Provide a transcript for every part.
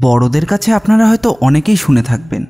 বড়দের কাছে আপনারা হয়তো অনেকেই শুনে থাকবেন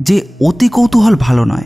যে অতি কৌতূহল ভালো নয়।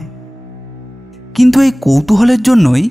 কিন্তু এই কৌতূহলের জন্যই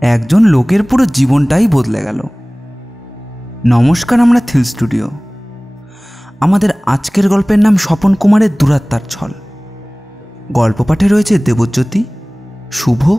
একজন লোকের পুরো জীবনটাই বদলে গেল। নমস্কার, আমরা থিল স্টুডিও। আমাদের আজকের গল্পের নাম স্বপন কুমারের দুরাত্মার ছল। গল্প পাঠে রয়েছে দেবজ্যোতি, শুভ,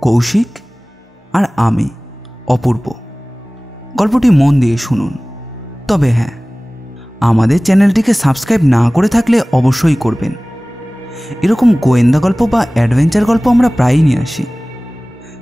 কৌশিক আর আমি, অপূর্ব। গল্পটি মন দিয়ে শুনুন। তবে হ্যাঁ আমাদের চ্যানেলটিকে সাবস্ক্রাইব না করে থাকলে অবশ্যই করবেন। এরকম গোয়েন্দা গল্প বা অ্যাডভেঞ্চার গল্প আমরা প্রায়ই নিয়ে আসি।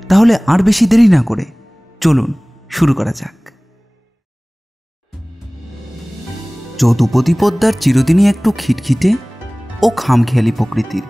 তাহলে আর বেশি দেরি না করে চলুন শুরু করা যাক। যদুপতি পদ্মার চিরদিনই একটু খিটখিটে ও খামখেয়ালি প্রকৃতির।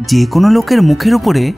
যে কোনো লোকের মুখের উপরে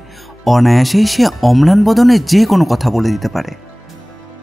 অনায়াসেই সে অম্লান বদনে যে কোনো কথা বলে দিতে পারে।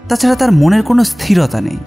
তাছাড়া তার মনের কোনো স্থিরতা নেই।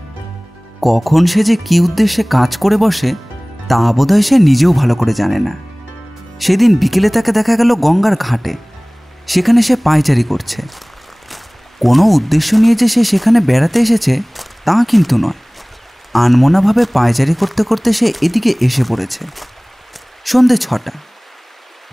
কখন সে যে কী উদ্দেশ্যে কাজ করে বসে, তা বোধহয় সে নিজেও ভালো করে জানে না। সেদিন বিকেলে তাকে দেখা গেল গঙ্গার ঘাটে। সেখানে সে পায়চারি করছে। কোনো উদ্দেশ্য নিয়ে যে সে সেখানে বেড়াতে এসেছে, তা কিন্তু নয়। আনমনাভাবে পায়চারি করতে করতে সে এদিকে এসে পড়েছে। সন্ধে ছটা।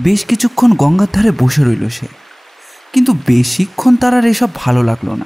বেশ কিছুক্ষণ গঙ্গার ধারে বসে রইল সে। কিন্তু বেশিক্ষণ তার আর এসব ভালো লাগল না।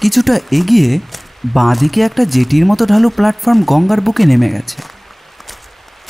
কিছুটা এগিয়ে বাঁদিকে একটা জেটির মতো ঢালু প্ল্যাটফর্ম গঙ্গার বুকে নেমে গেছে।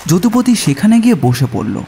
যদুপতি সেখানে গিয়ে বসে পড়ল।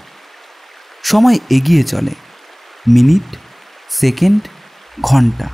সময় এগিয়ে চলে। মিনিট, সেকেন্ড, ঘণ্টা।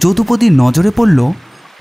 যদুপতির নজরে পড়ল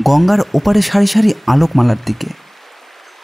গঙ্গার ওপারে সারি সারি আলোকমালার দিকে।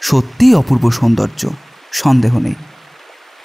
সত্যিই অপূর্ব সৌন্দর্য, সন্দেহ নেই।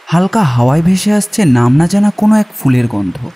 হালকা হাওয়ায় ভেসে আসছে নাম না জানা কোনো এক ফুলের গন্ধ।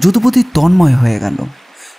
যদুপতি তন্ময় হয়ে গেল।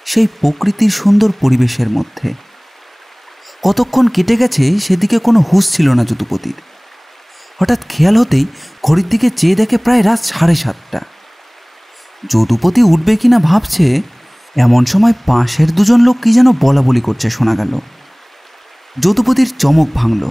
সেই প্রকৃতির সুন্দর পরিবেশের মধ্যে। কতক্ষণ কেটে গেছে সেদিকে কোনো হুঁশ ছিল না যদুপতির। হঠাৎ খেয়াল হতেই ঘড়ির দিকে চেয়ে দেখে প্রায় রাত সাড়ে সাতটা। যদুপতি উঠবে কিনা ভাবছে, এমন সময় পাশের দুজন লোক কি যেন বলা বলি করছে শোনা গেল। যদুপতির চমক ভাঙল।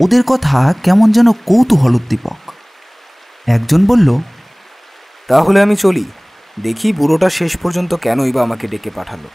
ওদের কথা কেমন যেন কৌতূহল উদ্দীপক একজন বলল, তাহলে আমি চলি। দেখি বুড়োটা শেষ পর্যন্ত কেনই বা আমাকে ডেকে পাঠালো।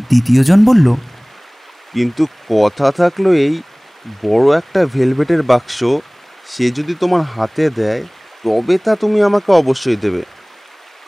দ্বিতীয়জন বলল কিন্তু কথা থাকল এই বড় একটা ভেলভেটের বাক্স সে যদি তোমার হাতে দেয় তবে তা তুমি আমাকে অবশ্যই দেবে।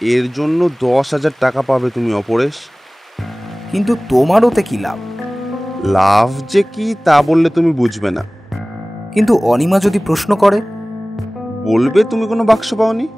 এর জন্য দশ হাজার টাকা পাবে তুমি অপরেশ। কিন্তু তোমার ওতে কি লাভ? লাভ যে কি তা বললে তুমি বুঝবে না। কিন্তু অনিমা যদি প্রশ্ন করে? বলবে তুমি কোনো বাক্স পাওনি?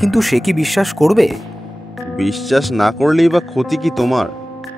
কিন্তু সে কি বিশ্বাস করবে? বিশ্বাস না করলেই বা ক্ষতি কি তোমার?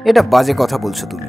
এটা বাজে কথা বলছো তুমি।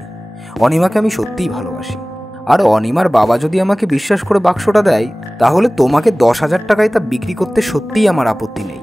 অনিমাকে আমি সত্যিই ভালোবাসি। আর অনিমার বাবা যদি আমাকে বিশ্বাস করে বাক্সটা দেয় তাহলে তোমাকে দশ হাজার টাকায় তা বিক্রি করতে সত্যিই আমার আপত্তি নেই।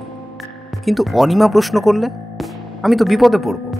কিন্তু অনিমা প্রশ্ন করলে আমি তো বিপদে পড়ব।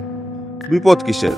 বিপদ কিসের?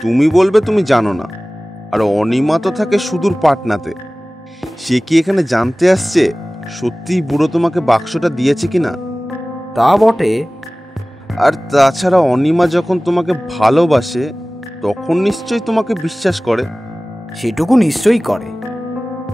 তুমি বলবে তুমি জানো না। আর অনিমা তো থাকে সুদূর পাটনাতে। সে কি এখানে জানতে আসছে সত্যিই বুড়ো তোমাকে বাক্সটা দিয়েছে কিনা? তা বটে। আর তাছাড়া অনিমা যখন তোমাকে ভালোবাসে তখন নিশ্চয়ই তোমাকে বিশ্বাস করে। সেটুকু নিশ্চয়ই করে।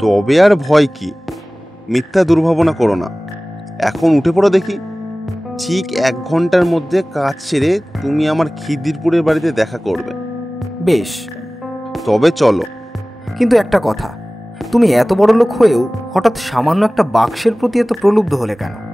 তবে আর ভয় কি? মিথ্যা দুর্ভাবনা করো না। এখন উঠে পড়ো দেখি। ঠিক এক ঘণ্টার মধ্যে কাজ ছেড়ে তুমি আমার খিদিরপুরের বাড়িতে দেখা করবে। বেশ। তবে চলো। কিন্তু একটা কথা। তুমি এত বড় লোক হয়েও হঠাৎ সামান্য একটা বাক্সের প্রতি এত প্রলুব্ধ হলে কেন?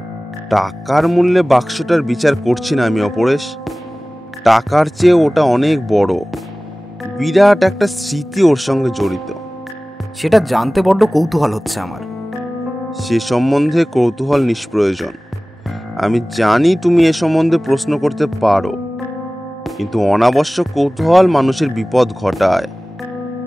টাকার মূল্যে বাক্সটার বিচার করছি না আমি অপরেশ। টাকার চেয়ে ওটা অনেক বড়। বিরাট একটা স্মৃতি ওর সঙ্গে জড়িত। সেটা জানতে বড্ড কৌতূহল হচ্ছে আমার। সে সম্বন্ধে কৌতূহল নিষ্প্রয়োজন। আমি জানি তুমি এ সম্বন্ধে প্রশ্ন করতে পারো। কিন্তু অনাবশ্যক কৌতূহল মানুষের বিপদ ঘটায়।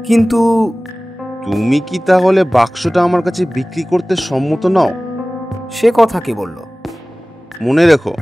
কিন্তু তুমি কি তাহলে বাক্সটা আমার কাছে বিক্রি করতে সম্মত নও? সে কথা কে বলল? মনে রেখো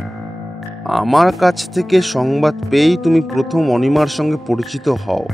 আমার কাছ থেকে সংবাদ পেয়েই তুমি প্রথম অনিমার সঙ্গে পরিচিত হও।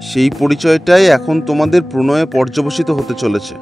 সেই পরিচয়টাই এখন তোমাদের প্রণয়ে পর্যবসিত হতে চলেছে।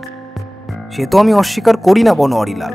সে তো আমি অস্বীকার করি না বনোয়ারিলাল।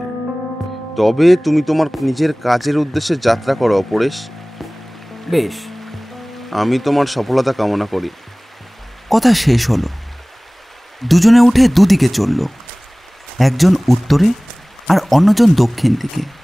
তবে তুমি তোমার নিজের কাজের উদ্দেশ্যে যাত্রা করো অপরেশ। বেশ। আমি তোমার সফলতা কামনা করি। কথা শেষ হলো। দুজনে উঠে দুদিকে চলল। একজন উত্তরে আর অন্যজন দক্ষিণ দিকে।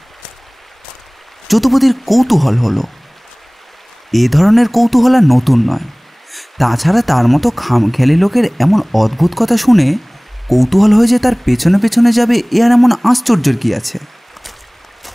যতুপতির কৌতূহল হলো। এ ধরনের কৌতূহল আর নতুন নয়। তাছাড়া তার মতো খামখেয়ালি লোকের এমন অদ্ভুত কথা শুনে কৌতূহল হয়ে যে তার পেছনে পেছনে যাবে, এ আর এমন আশ্চর্যের কি আছে?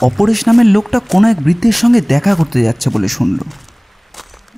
অপরেশ নামের লোকটা কোনো এক বৃদ্ধের সঙ্গে দেখা করতে যাচ্ছে বলে শুনল।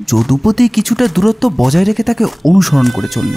যদুপতি কিছুটা দূরত্ব বজায় রেখে তাকে অনুসরণ করে চলল।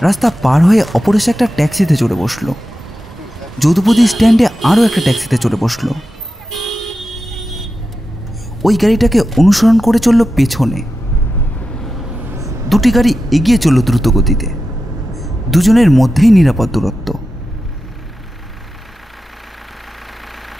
রাস্তা পার হয়ে অপরেশ একটা ট্যাক্সিতে চড়ে বসল। যদুপতি স্ট্যান্ডে আরও একটা ট্যাক্সিতে চড়ে বসল। ওই গাড়িটাকে অনুসরণ করে চলল পেছনে। দুটি গাড়ি এগিয়ে চলল দ্রুত গতিতে দুজনের মধ্যেই নিরাপদ দূরত্ব।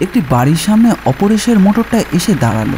একটি বাড়ির সামনে অপরেশের মোটরটা এসে দাঁড়াল।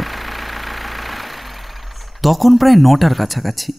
তখন প্রায় নটার কাছাকাছি।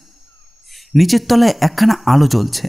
নিচের তলায় একখানা আলো জ্বলছে।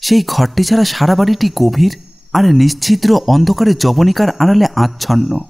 সেই ঘরটি ছাড়া সারা বাড়িটি গভীর আর নিশ্ছিদ্র অন্ধকারে জবনিকার আড়ালে আচ্ছন্ন।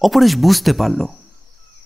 অপরেশ বুঝতে পারল।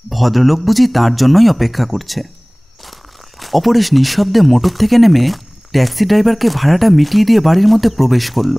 ভদ্রলোক বুঝি তার জন্যই অপেক্ষা করছে। অপরেশ নিঃশব্দে মোটর থেকে নেমে ট্যাক্সি ড্রাইভারকে ভাড়াটা মিটিয়ে দিয়ে বাড়ির মধ্যে প্রবেশ করল।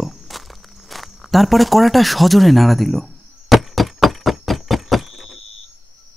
তারপরে কড়াটা সজোরে নাড়া দিল।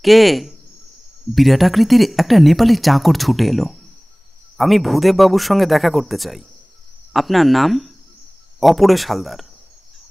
কে? বিরাট আকৃতির একটা নেপালি চাকর ছুটে এলো। আমি ভূদেব বাবুর সঙ্গে দেখা করতে চাই। আপনার নাম? অপরেশ হালদার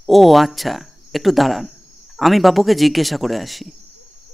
ও আচ্ছা একটু দাঁড়ান আমি বাবুকে জিজ্ঞাসা করে আসি।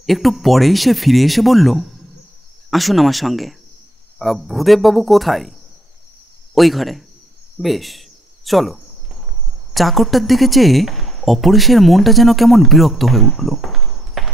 একটু পরেই সে ফিরে এসে বলল আসুন আমার সঙ্গে। ভূদেববাবু কোথায়? ওই ঘরে। বেশ চলো। চাকরটার দিকে চেয়ে অপরেশের মনটা যেন কেমন বিরক্ত হয়ে উঠল।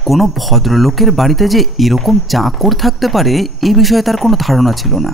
কোনো ভদ্রলোকের বাড়িতে যে এরকম চাকর থাকতে পারে এই বিষয়ে তার কোনো ধারণা ছিল না।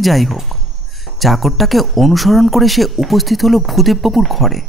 যাই হোক চাকরটাকে অনুসরণ করে সে উপস্থিত হলো ভূদেববাবুর ঘরে।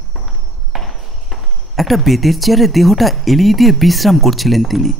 একটা বেতের চেয়ারে দেহটা এলিয়ে দিয়ে বিশ্রাম করছিলেন তিনি।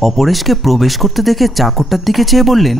অপরেশকে প্রবেশ করতে দেখে চাকরটার দিকে চেয়ে বললেন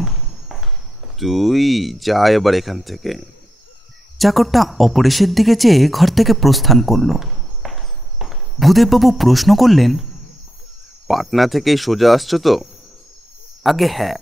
তুই যা এবার এখান থেকে। চাকরটা অপরেশের দিকে চেয়ে ঘর থেকে প্রস্থান করল। ভূদেববাবু প্রশ্ন করলেন পাটনা থেকেই সোজা আসছো তো? আগে হ্যাঁ।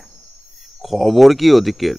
খবর কি ওদিকের?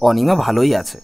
অনিমা ভালোই আছে।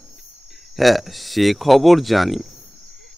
হ্যাঁ সে খবর জানি।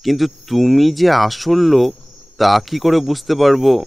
কিন্তু তুমি যে আসল লোক তা কি করে বুঝতে পারব?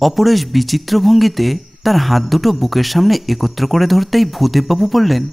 অপরেশ বিচিত্র ভঙ্গিতে তার হাত দুটো বুকের সামনে একত্র করে ধরতেই ভূদেববাবু বললেন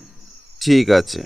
ঠিক আছে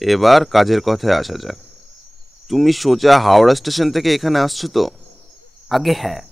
এবার কাজের কথায় আসা যাক। তুমি সোজা হাওড়া স্টেশন থেকে এখানে আসছো তো? আগে হ্যাঁ।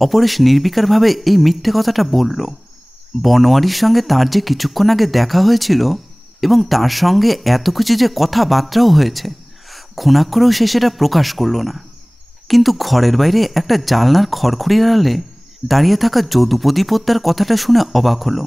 অপরেশ নির্বিকারভাবে এই মিথ্যে কথাটা বলল। বনোয়ারির সঙ্গে তার যে কিছুক্ষণ আগে দেখা হয়েছিল এবং তার সঙ্গে এত কিছু যে কথাবার্তাও হয়েছে ঘুণাক্ষরেও সে সেটা প্রকাশ করল না। কিন্তু ঘরের বাইরে একটা জালনার খড়খড়ির আড়ালে দাঁড়িয়ে থাকা যদুপদী পোদ্দার কথাটা শুনে অবাক হলো।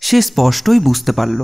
সে স্পষ্টই বুঝতে পারল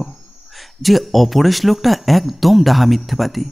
যে অপরেশ লোকটা একদম ডাহা মিথ্যেবাদী।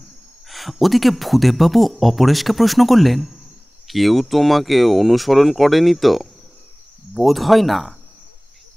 ওদিকে ভূদেববাবু অপরেশকে প্রশ্ন করলেন কেউ তোমাকে অনুসরণ করেনি তো? বোধ হয় না।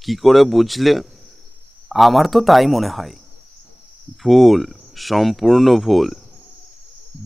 কি করে বুঝলে? আমার তো তাই মনে হয়। ভুল সম্পূর্ণ ভুল।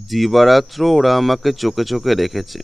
দিবারাত্র ওরা আমাকে চোখে চোখে রেখেছে।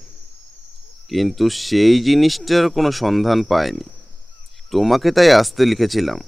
কিন্তু সেই জিনিসটার কোনো সন্ধান পায়নি। তোমাকে তাই আসতে লিখেছিলাম।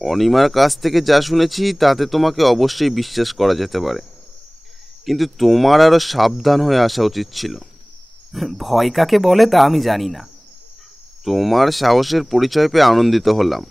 অনিমার কাছ থেকে যা শুনেছি তাতে তোমাকে অবশ্যই বিশ্বাস করা যেতে পারে। কিন্তু তোমার আরও সাবধান হয়ে আসা উচিত ছিল। ভয় কাকে বলে তা আমি জানি না। তোমার সাহসের পরিচয় পেয়ে আনন্দিত হলাম।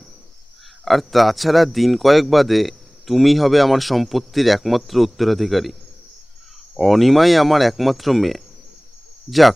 আর তাছাড়া দিন কয়েক বাদে তুমি হবে আমার সম্পত্তির একমাত্র উত্তরাধিকারী। অনিমাই আমার একমাত্র মেয়ে। যাক,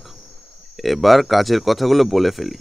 এবার কাজের কথাগুলো বলে ফেলি।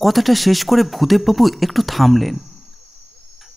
কথাটা শেষ করে ভূদেববাবু একটু থামলেন।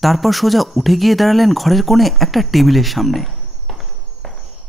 তারপর সোজা উঠে গিয়ে দাঁড়ালেন ঘরের কোণে একটা টেবিলের সামনে।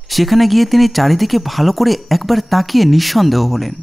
সেখানে গিয়ে তিনি চারিদিকে ভালো করে একবার তাকিয়ে নিঃসন্দেহ হলেন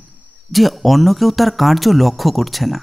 যে অন্য কেউ তার কার্য লক্ষ্য করছে না।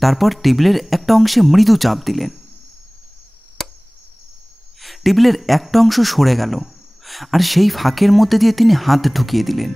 তারপর টেবিলের একটা অংশে মৃদু চাপ দিলেন। টেবিলের একটা অংশ সরে গেল, আর সেই ফাঁকের মধ্যে দিয়ে তিনি হাত ঢুকিয়ে দিলেন।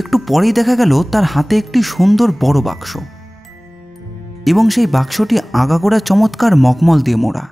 একটু পরেই দেখা গেল তার হাতে একটি সুন্দর বড় বাক্স, এবং সেই বাক্সটি আগাগোড়া চমৎকার মকমল দিয়ে মোড়া।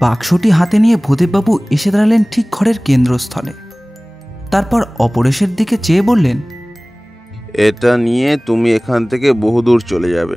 বাক্সটি হাতে নিয়ে ভূদেববাবু এসে দাঁড়ালেন ঠিক ঘরের কেন্দ্রস্থলে। তারপর অপরেশের দিকে চেয়ে বললেন, এটা নিয়ে তুমি এখান থেকে বহুদূর চলে যাবে।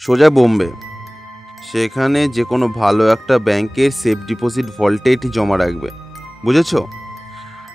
সোজা বোম্বে। সেখানে যে কোনো ভালো একটা ব্যাংকের সেফ ডিপোজিট ভল্টে এটি জমা রাখবে। বুঝেছ?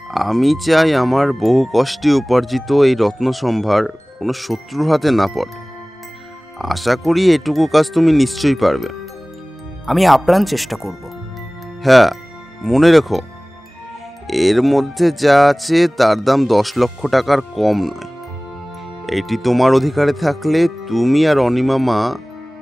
আমি চাই আমার বহু কষ্টে উপার্জিত এই রত্ন সম্ভার কোনো শত্রুর হাতে না পড়ে। আশা করি এটুকু কাজ তুমি নিশ্চয়ই পারবে। আমি আপ্রাণ চেষ্টা করব। হ্যাঁ মনে রেখো। এর মধ্যে যা আছে তার দাম দশ লক্ষ টাকার কম নয়। এটি তোমার অধিকারে থাকলে তুমি আর অনিমা মা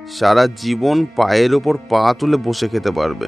সারা জীবন পায়ের ওপর পা তুলে বসে খেতে পারবে।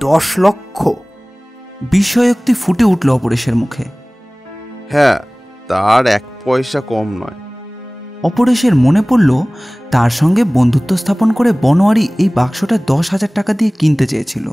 দশ লক্ষ? বিস্ময়োক্তি ফুটে উঠল অপরেশের মুখে। হ্যাঁ তার এক পয়সা কম নয়। অপরেশের মনে পড়ল তার সঙ্গে বন্ধুত্ব স্থাপন করে বনোয়ারি এই বাক্সটা দশ হাজার টাকা দিয়ে কিনতে চেয়েছিল।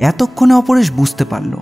এতক্ষণে অপরেশ বুঝতে পারল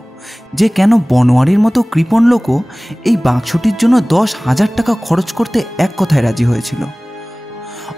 যে কেন বনোয়ারির মতো কৃপণ লোকও এই বাক্সটির জন্য দশ হাজার টাকা খরচ করতে এক কথায় রাজি হয়েছিল।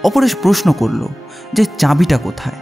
অপরেশ প্রশ্ন করল যে চাবিটা কোথায়?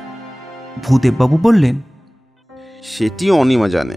ভূদেববাবু বললেন সেটি অনিমা জানে।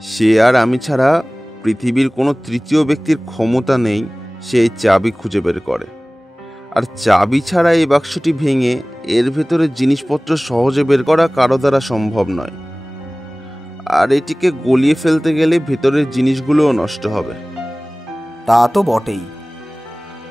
সে আর আমি ছাড়া পৃথিবীর কোনো তৃতীয় ব্যক্তির ক্ষমতা নেই সে এই চাবি খুঁজে বের করে। আর চাবি ছাড়া এই বাক্সটি ভেঙে এর ভেতরে জিনিসপত্র সহজে বের করা কারও দ্বারা সম্ভব নয়। আর এটিকে গলিয়ে ফেলতে গেলে ভেতরের জিনিসগুলোও নষ্ট হবে। তা তো বটেই।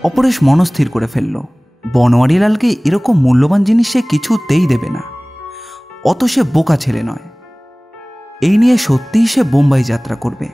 অপরেশ মনস্থির করে ফেলল। বনোয়ারিলালকে এরকম মূল্যবান জিনিস সে কিছুতেই দেবে না। অত সে বোকা ছেলে নয়। এই নিয়ে সত্যিই সে বোম্বাই যাত্রা করবে।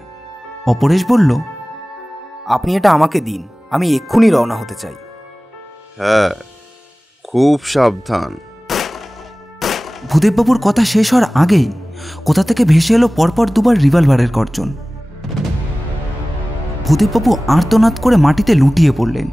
অপরেশ বলল আপনি এটা আমাকে দিন আমি এক্ষুনি রওনা হতে চাই। হ্যাঁ খুব সাবধান। ভূদেববাবুর কথা শেষ হওয়ার আগেই কোথা থেকে ভেসে এলো পরপর দুবার রিভলভারের গর্জন। ভূদেববাবু আর্তনাদ করে মাটিতে লুটিয়ে পড়লেন।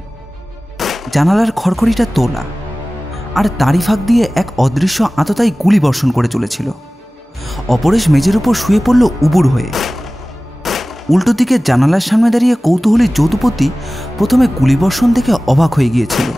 জানালার খড়খড়িটা তোলা আর তারি ফাঁক দিয়ে এক অদৃশ্য আততাই গুলি বর্ষণ করে চলেছিল। অপরেশ মেজের উপর শুয়ে পড়ল উবুর হয়ে। উল্টো দিকে জানালার সামনে দাঁড়িয়ে কৌতূহলী যদুপতি প্রথমে গুলিবর্ষণ দেখে অবাক হয়ে গিয়েছিল।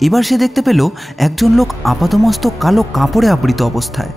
এবার সে দেখতে পেল একজন লোক আপাতমস্তক কালো কাপড়ে আবৃত অবস্থায়।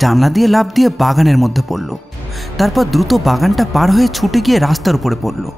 জানলা দিয়ে লাফ দিয়ে বাগানের মধ্যে পড়ল। তারপর দ্রুত বাগানটা পার হয়ে ছুটে গিয়ে রাস্তার উপরে পড়ল।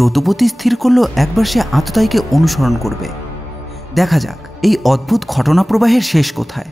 যদুপতি স্থির করল একবার সে আততায়ীকে অনুসরণ করবে। দেখা যাক এই অদ্ভুত ঘটনা প্রবাহের শেষ কোথায়।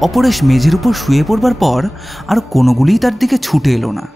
অপরেশ মেঝের উপর শুয়ে পড়বার পর আর কোনোগুলিই তার দিকে ছুটে এলো না।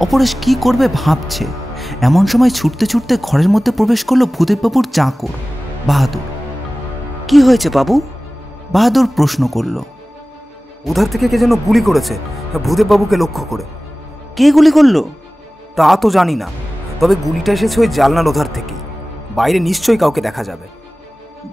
অপরেশ কি করবে ভাবছে। এমন সময় ছুটতে ছুটতে ঘরের মধ্যে প্রবেশ করল ভূদেববাবুর চাকর বাহাদুর। কি হয়েছে বাবু? বাহাদুর প্রশ্ন করল। উধার থেকে কে যেন গুলি করেছে ভূদেববাবুকে লক্ষ্য করে। কে গুলি করল? তা তো জানি না। তবে গুলিটা এসেছে ওই জালনার ওধার থেকেই। বাইরে নিশ্চয়ই কাউকে দেখা যাবে।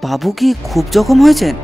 বাবু কি খুব জখম হয়েছেন?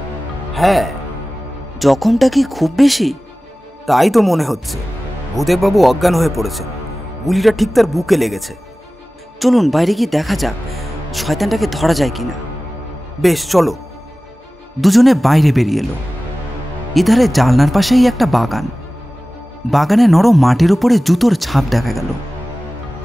হ্যাঁ। জখমটা কি খুব বেশি? তাই তো মনে হচ্ছে। ভূদেববাবু অজ্ঞান হয়ে পড়েছেন। গুলিটা ঠিক তার বুকে লেগেছে। চলুন বাইরে গিয়ে দেখা যাক শয়তানটাকে ধরা যায় কিনা। বেশ চলো। দুজনে বাইরে বেরিয়ে এলো। এধারে জালনার পাশেই একটা বাগান। বাগানে নরম মাটির উপরে জুতোর ছাপ দেখা গেল।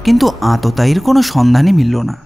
কিন্তু আততায়ীর কোনো সন্ধানই মিলল না।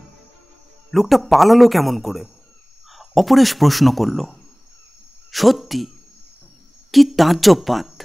লোকটা পালালো কেমন করে? অপরেশ প্রশ্ন করল সত্যি? কি তাজ্জবপাত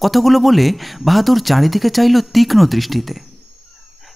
কথাগুলো বলে বাহাদুর চারিদিকে চাইল তীক্ষ্ণ দৃষ্টিতে।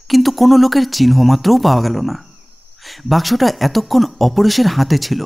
কিন্তু কোনো লোকের চিহ্ন মাত্রও পাওয়া গেল না। বাক্সটা এতক্ষণ অপরেশের হাতে ছিল।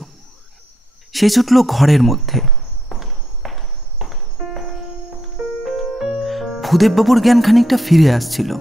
সে ছুটল ঘরের মধ্যে। ভূদেববাবুর জ্ঞান খানিকটা ফিরে আসছিল।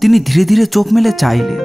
তিনি ধীরে ধীরে চোখ মেলে চাইলেন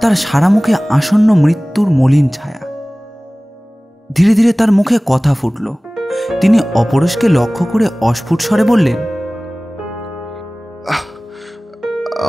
তার সারা মুখে আসন্ন মৃত্যুর মলিন ছায়া। ধীরে ধীরে তার মুখে কথা ফুটল। তিনি অপরেশকে লক্ষ্য করে অস্ফুট স্বরে বললেন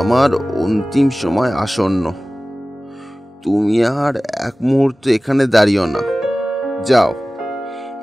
আমার অন্তিম সময় আসন্ন। তুমি আর এক মুহূর্ত এখানে দাঁড়িও না। যাও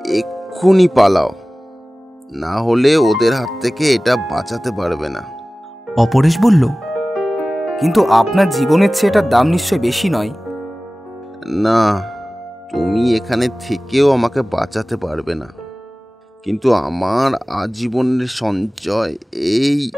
এক্ষুনি পালাও। না হলে ওদের হাত থেকে এটা বাঁচাতে পারবে না। অপরেশ বলল কিন্তু আপনার জীবনের চেয়ে এটার দাম নিশ্চয়ই বেশি নয়। না তুমি এখানে থেকেও আমাকে বাঁচাতে পারবে না। কিন্তু আমার আজীবনের সঞ্চয় এই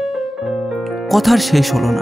কথার শেষ হলো না।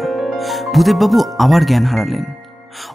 ভূদেববাবু আবার জ্ঞান হারালেন।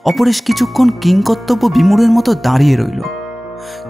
অপরেশ কিছুক্ষণ কিংকর্তব্য বিমূঢ়ের মতো দাঁড়িয়ে রইল।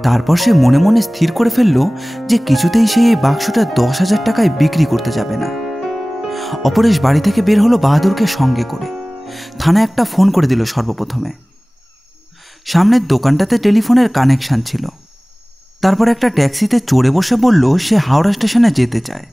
তারপর সে মনে মনে স্থির করে ফেলল যে কিছুতেই সে এই বাক্সটা দশ হাজার টাকায় বিক্রি করতে যাবে না। অপরেশ বাড়ি থেকে বের হলো বাহাদুরকে সঙ্গে করে। থানায় একটা ফোন করে দিল সর্বপ্রথমে। সামনের দোকানটাতে টেলিফোনের কানেকশন ছিল। তারপর একটা ট্যাক্সিতে চড়ে বসে বলল, সে হাওড়া স্টেশনে যেতে চায়।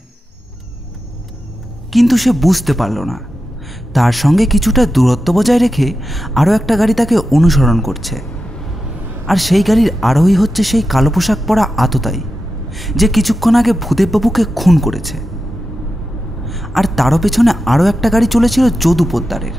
কিন্তু সে বুঝতে পারল না। তার সঙ্গে কিছুটা দূরত্ব বজায় রেখে আরও একটা গাড়ি তাকে অনুসরণ করছে। আর সেই গাড়ির আরোহী হচ্ছে সেই কালো পোশাক পরা আততাই যে কিছুক্ষণ আগে ভূদেববাবুকে খুন করেছে। আর তারও পেছনে আরও একটা গাড়ি চলেছিল যদু পোদ্দারের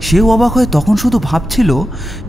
সেও অবাক হয়ে তখন শুধু ভাবছিল,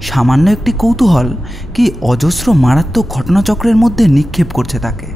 সামান্য একটি কৌতূহল কি অজস্র মারাত্মক ঘটনাচক্রের মধ্যে নিক্ষেপ করছে তাকে।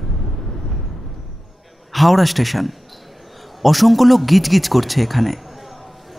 হাওড়া স্টেশন। অসংখ্য লোক গিজগিজ করছে এখানে।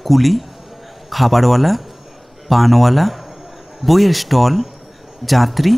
কুলি, খাবারওয়ালা, পানওয়ালা, বইয়ের স্টল, যাত্রী,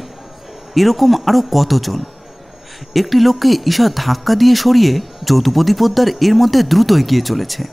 এরকম আরও কতজন? একটি লোককে ঈশা ধাক্কা দিয়ে সরিয়ে যদুপতি পোদ্দার এর মধ্যে দ্রুত এগিয়ে চলেছে।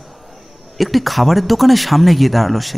একটি খাবারের দোকানের সামনে গিয়ে দাঁড়াল সে।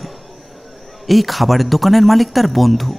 এই খাবারের দোকানের মালিক তার বন্ধু।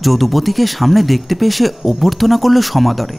যদুপতিকে সামনে দেখতে পেয়ে সে অভ্যর্থনা করল সমাদরে।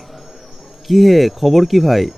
কি হে খবর কি ভাই?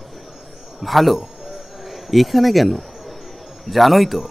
ভালো। এখানে কেন? জানোই তো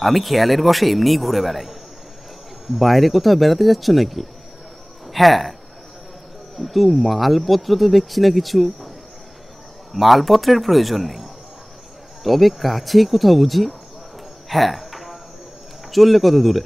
আমি খেয়ালের বসে এমনিই ঘুরে বেড়াই। বাইরে কোথাও বেড়াতে যাচ্ছ নাকি? হ্যাঁ কিন্তু মালপত্র তো দেখছি না কিছু। মালপত্রের প্রয়োজন নেই। তবে কাছেই কোথাও বুঝি? হ্যাঁ। চললে কত দূরে?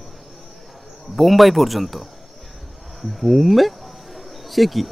বোম্বাই পর্যন্ত। বোম্বে? সে কি?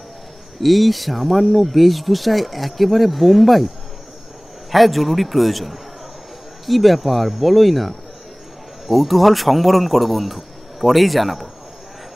এই সামান্য বেশভূষায় একেবারে বোম্বাই? হ্যাঁ জরুরি প্রয়োজন। কি ব্যাপার বলোই না। কৌতূহল সংবরণ করো বন্ধু পরেই জানাব।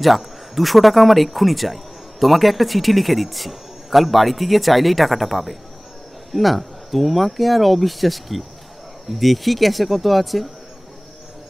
যাক দুশো টাকা আমার এক্ষুনি চাই। তোমাকে একটা চিঠি লিখে দিচ্ছি। কাল বাড়িতে গিয়ে চাইলেই টাকাটা পাবে। না তোমাকে আর অবিশ্বাস কি? দেখি ক্যাশে কত আছে।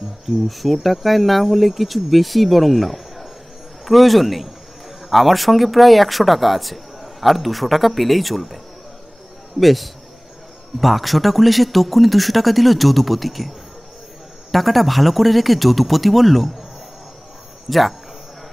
দুশো টাকায় না হলে কিছু বেশি বরং নাও। প্রয়োজন নেই। আমার সঙ্গে প্রায় একশো টাকা আছে। আর দুশো টাকা পেলেই চলবে। বেশ। বাক্সটা খুলে সে তক্ষুনি দুশো টাকা দিল যদুপতিকে। টাকাটা ভালো করে রেখে যদুপতি বলল যাক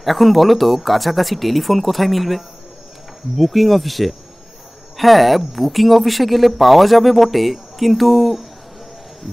এখন বলো তো কাছাকাছি টেলিফোন কোথায় মিলবে? বুকিং অফিসে। হ্যাঁ বুকিং অফিসে গেলে পাওয়া যাবে বটে কিন্তু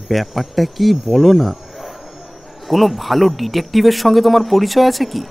ব্যাপারটা কি বলো না? কোনো ভালো ডিটেকটিভের সঙ্গে তোমার পরিচয় আছে কি?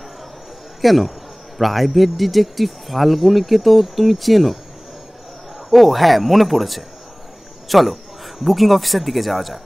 কেন? প্রাইভেট ডিটেকটিভ ফাল্গুনিকে তো তুমি চেনো। ও হ্যাঁ মনে পড়েছে। চলো বুকিং অফিসের দিকে যাওয়া যাক।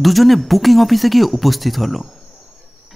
দুজনে বুকিং অফিসে গিয়ে উপস্থিত হলো।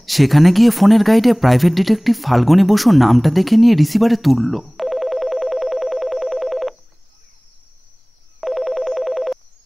সেখানে গিয়ে ফোনের গাইডে প্রাইভেট ডিটেকটিভ ফাল্গুনি বসু নামটা দেখে নিয়ে রিসিভারে তুলল।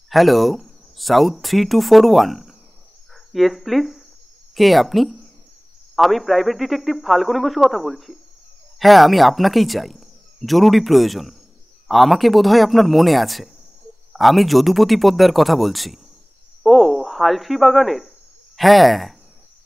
Hello south three two four one. Yes please কে আপনি? আমি প্রাইভেট ডিটেকটিভ ফাল্গুনি বসু কথা বলছি। হ্যাঁ আমি আপনাকেই চাই। জরুরি প্রয়োজন। আমাকে বোধহয় আপনার মনে আছে। আমি যদুপতি পোদ্দার কথা বলছি। ও হালসি বাগানের? হ্যাঁ।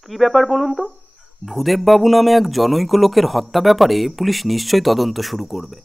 কি ব্যাপার বলুন তো? ভূদেববাবু নামে এক জনৈক লোকের হত্যা ব্যাপারে পুলিশ নিশ্চয়ই তদন্ত শুরু করবে।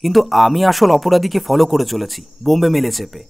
কিন্তু আমি আসল অপরাধীকে ফলো করে চলেছি, বোম্বে মেলে চেপে।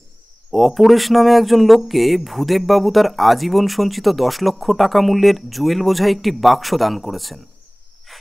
অপরেশ নামে একজন লোককে ভূদেববাবু তার আজীবন সঞ্চিত দশ লক্ষ টাকা মূল্যের জুয়েল বোঝায় একটি বাক্স দান করেছেন।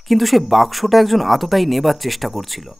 কিন্তু সে বাক্সটা একজন আততায়ী নেবার চেষ্টা করছিল।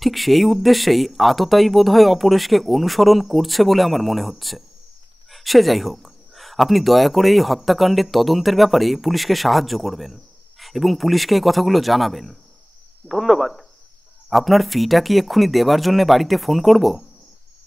ঠিক সেই উদ্দেশ্যেই আততায়ী বোধহয় অপরেশকে অনুসরণ করছে বলে আমার মনে হচ্ছে। সে যাই হোক আপনি দয়া করে এই হত্যাকাণ্ডের তদন্তের ব্যাপারে পুলিশকে সাহায্য করবেন এবং পুলিশকে এই কথাগুলো জানাবেন। ধন্যবাদ। আপনার ফিটা কি এক্ষুনি দেবার জন্য বাড়িতে ফোন করব?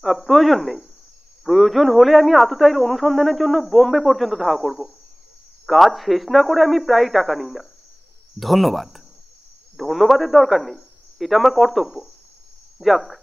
আহ, প্রয়োজন নেই। প্রয়োজন হলে আমি আততায়ীর অনুসন্ধানের জন্য বোম্বে পর্যন্ত ধাওয়া করব। কাজ শেষ না করে আমি প্রায় টাকা নিই না। ধন্যবাদ। ধন্যবাদের দরকার নেই। এটা আমার কর্তব্য। যাক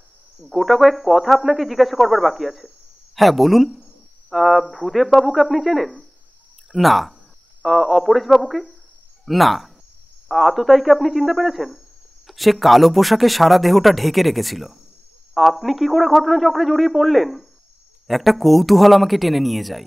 গোটা কয়েক কথা আপনাকে জিজ্ঞাসা করবার বাকি আছে। হ্যাঁ বলুন। ভূদেব বাবুকে আপনি চেনেন? না। অপরেশ বাবুকে? না। আততায়ীকে আপনি চিনতে পেরেছেন? সে কালো পোশাকে সারা দেহটা ঢেকে রেখেছিল। আপনি কি করে ঘটনাচক্রে জড়িয়ে পড়লেন? একটা কৌতূহল আমাকে টেনে নিয়ে যায়।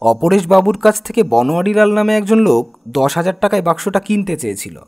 অপরেশ বাবুর কাছ থেকে বনোয়ারিলাল নামে একজন লোক দশ হাজার টাকায় বাক্সটা কিনতে চেয়েছিল।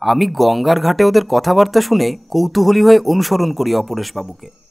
আমি গঙ্গার ঘাটে ওদের কথাবার্তা শুনে কৌতূহলী হয়ে অনুসরণ করি অপরেশ বাবুকে।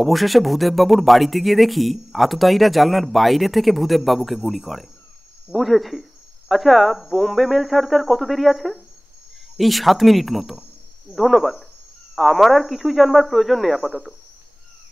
অবশেষে ভূদেববাবুর বাড়িতে গিয়ে দেখি আততায়ীরা জানলার বাইরে থেকে ভূদেববাবুকে গুলি করে। বুঝেছি। আচ্ছা বোম্বে মেল ছাড়তে আর কত দেরি আছে? এই সাত মিনিট মতো। ধন্যবাদ। আমার আর কিছুই জানবার প্রয়োজন নেই আপাতত।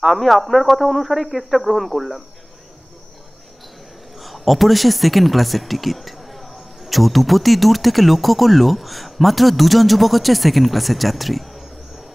আমি আপনার কথা অনুসারে কেসটা গ্রহণ করলাম। অপরেশের সেকেন্ড ক্লাসের টিকিট চতুপতি দূর থেকে লক্ষ্য করল মাত্র দুজন যুবক হচ্ছে সেকেন্ড ক্লাসের যাত্রী।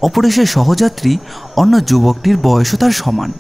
অপরেশের সহযাত্রী অন্য যুবকটির বয়সও তার সমান।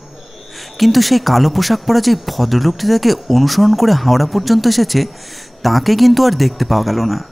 কিন্তু সেই কালো পোশাক পরা যে ভদ্রলোকটি তাকে অনুসরণ করে হাওড়া পর্যন্ত এসেছে, তাকে কিন্তু আর দেখতে পাওয়া গেল না।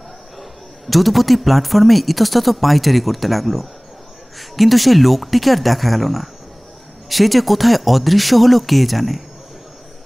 যদুপতি প্ল্যাটফর্মে ইতস্তত পাইচারি করতে লাগল। কিন্তু সেই লোকটিকে আর দেখা গেল না। সে যে কোথায় অদৃশ্য হলো কে জানে?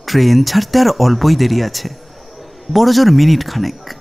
ট্রেন ছাড়তে আর অল্পই দেরি আছে। বড়জোর মিনিট খানেক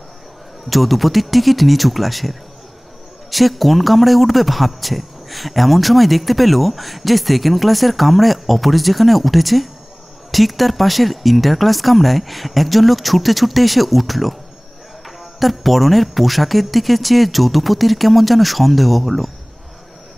যদুপতির টিকিট নিচু ক্লাসের। সে কোন কামরায় উঠবে ভাবছে। এমন সময় দেখতে পেল যে সেকেন্ড ক্লাসের কামরায় অপরেশ যেখানে উঠেছে, ঠিক তার পাশের ইন্টার ক্লাস কামরায় একজন লোক ছুটতে ছুটতে এসে উঠল। তার পরনের পোশাকের দিকে চেয়ে যদুপতির কেমন যেন সন্দেহ হলো।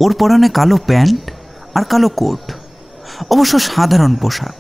ওর পরনে কালো প্যান্ট আর কালো কোট, অবশ্য সাধারণ পোশাক।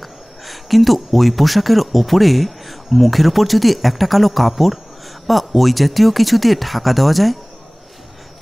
কিন্তু ওই পোশাকের ওপরে মুখের ওপর যদি একটা কালো কাপড় বা ওই জাতীয় কিছু দিয়ে ঢাকা দেওয়া যায়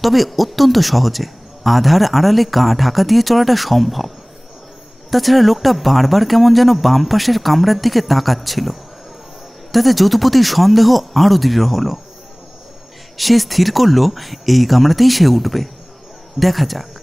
তবে অত্যন্ত সহজে আধার আড়ালে গা ঢাকা দিয়ে চলাটা সম্ভব। তাছাড়া লোকটা বারবার কেমন যেন বাম পাশের কামরার দিকে তাকাচ্ছিল। তাতে যদুপতির সন্দেহ আরও দৃঢ় হলো। সে স্থির করল, এই কামরাতেই সে উঠবে। দেখা যাক,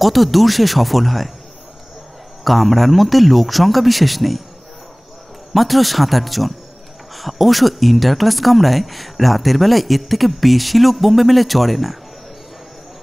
কত দূর সে সফল হয়। কামরার মধ্যে লোক সংখ্যা বিশেষ নেই। মাত্র সাত আটজন অবশ্য ইন্টার ক্লাস কামরায় রাতের বেলায় এর থেকে বেশি লোক বোম্বে মেলে চড়ে না।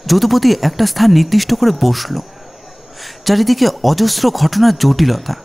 যদুপতি একটা স্থান নির্দিষ্ট করে বসল। চারিদিকে অজস্র ঘটনার জটিলতা।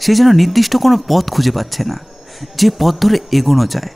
সে যেন নির্দিষ্ট কোনো পথ খুঁজে পাচ্ছে না যে পথ ধরে এগোনো যায়।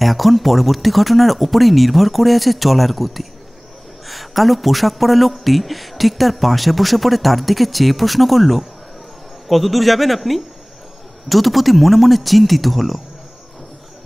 এখন পরবর্তী ঘটনার ওপরেই নির্ভর করে আছে চলার গতি। কালো পোশাক পরা লোকটি ঠিক তার পাশে বসে পড়ে তার দিকে চেয়ে প্রশ্ন করল কত দূর যাবেন আপনি? যদুপতি মনে মনে চিন্তিত হলো।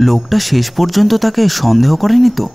লোকটা শেষ পর্যন্ত তাকে সন্দেহ করেনি তো?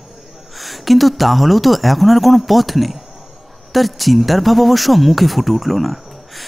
কিন্তু তাহলেও তো এখন আর কোনো পথ নেই। তার চিন্তার ভাব অবশ্য মুখে ফুটে উঠল না।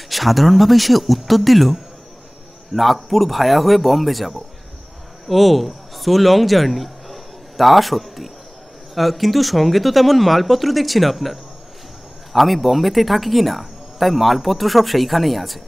সাধারণভাবেই সে উত্তর দিল নাগপুর ভায়া হয়ে বম্বে যাব। ও সো লং জার্নি তা সত্যি। কিন্তু সঙ্গে তো তেমন মালপত্র দেখছি না আপনার। আমি বম্বেতে থাকি কি না? তাই মালপত্র সব সেইখানেই আছে।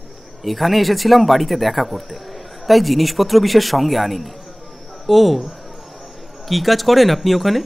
এখানে এসেছিলাম বাড়িতে দেখা করতে। তাই জিনিসপত্র বিশেষ সঙ্গে আনিনি। ও কি কাজ করেন আপনি ওখানে?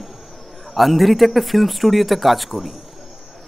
আন্ধেরিতে একটা ফিল্ম স্টুডিওতে কাজ করি।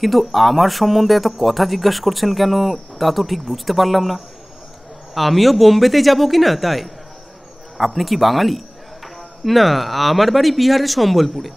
কিন্তু আমার সম্বন্ধে এত কথা জিজ্ঞাসা করছেন কেন তা তো ঠিক বুঝতে পারলাম না। আমিও বোম্বেতে যাব কি না তাই? আপনি কি বাঙালি? না আমার বাড়ি বিহারের সম্বলপুরে।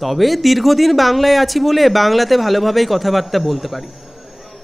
তবে দীর্ঘদিন বাংলায় আছি বলে বাংলাতে ভালোভাবেই কথাবার্তা বলতে পারি।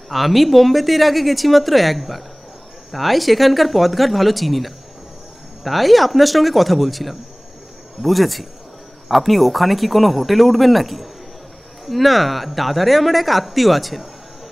আমি বোম্বেতে এর আগে গেছি মাত্র একবার। তাই সেখানকার পথঘাট ভালো চিনি না। তাই আপনার সঙ্গে কথা বলছিলাম। বুঝেছি। আপনি ওখানে কি কোনো হোটেলে উঠবেন নাকি? না দাদারে আমার এক আত্মীয় আছেন।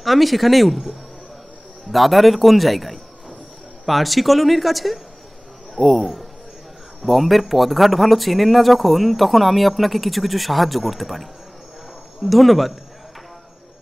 আমি সেখানেই উঠব। দাদারের কোন জায়গায়? পার্সি কলোনির কাছে। ও বম্বের পথঘাট ভালো চেনেন না যখন তখন আমি আপনাকে কিছু কিছু সাহায্য করতে পারি। ধন্যবাদ।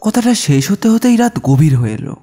কথাটা শেষ হতে হতেই রাত গভীর হয়ে এলো।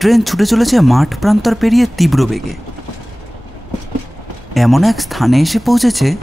ট্রেন ছুটে চলেছে মাঠ প্রান্তর পেরিয়ে তীব্র বেগে। এমন এক স্থানে এসে পৌঁছেছে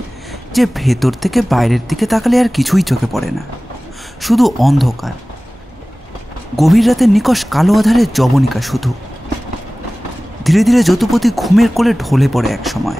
যে ভেতর থেকে বাইরের দিকে তাকালে আর কিছুই চোখে পড়ে না। শুধু অন্ধকার। গভীর রাতে নিকশ কালো আধারে জবনিকা শুধু। ধীরে ধীরে যতুপতি ঘুমের কোলে ঢলে পড়ে এক সময়।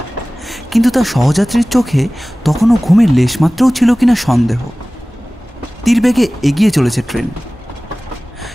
কিন্তু তার সহযাত্রীর চোখে তখনও ঘুমের লেশমাত্রও ছিল কিনা সন্দেহ। তীর বেগে এগিয়ে চলেছে ট্রেন।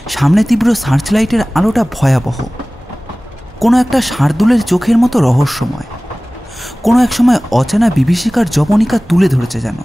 সামনে তীব্র সার্চ লাইটের আলোটা ভয়াবহ। কোনো একটা শার্দুলের চোখের মতো রহস্যময়। কোনো এক সময় অচেনা বিভীষিকার জবনিকা তুলে ধরেছে যেন।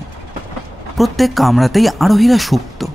প্রত্যেক কামরাতেই আরোহীরা সুপ্ত।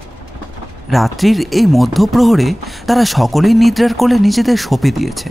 রাত্রির এই মধ্যপ্রহরে তারা সকলেই নিদ্রার কোলে নিজেদের সঁপে দিয়েছে।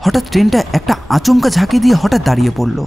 হঠাৎ ট্রেনটা একটা আচমকা ঝাঁকি দিয়ে হঠাৎ দাঁড়িয়ে পড়ল।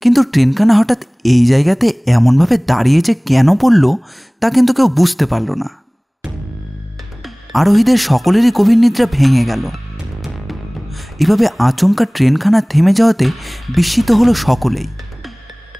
কিন্তু ট্রেনখানা হঠাৎ এই জায়গাতে এমনভাবে দাঁড়িয়ে যে কেন পড়ল, তা কিন্তু কেউ বুঝতে পারল না। আরোহীদের সকলেরই গভীর নিদ্রা ভেঙে গেল। এভাবে আচমকা ট্রেনখানা থেমে যাওয়াতে বিস্মিত হলো সকলেই।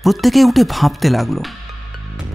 প্রত্যেকে উঠে ভাবতে লাগল,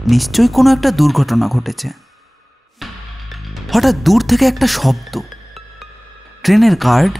নিশ্চয়ই কোনো একটা দুর্ঘটনা ঘটেছে। হঠাৎ দূর থেকে একটা শব্দ। ট্রেনের গার্ড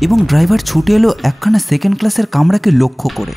এবং ড্রাইভার ছুটে এলো একখানা সেকেন্ড ক্লাসের কামরাকে লক্ষ্য করে।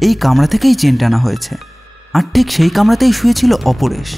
এই কামরা থেকেই চেন টানা হয়েছে, আর ঠিক সেই কামরাতেই শুয়েছিল অপরেশ।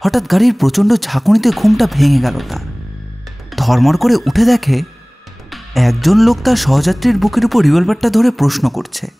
হঠাৎ গাড়ির প্রচণ্ড ঝাঁকুনিতে ঘুমটা ভেঙে গেল তার। ধর্মর করে উঠে দেখে একজন লোক তার সহযাত্রীর বুকের উপর রিভলভারটা ধরে প্রশ্ন করছে।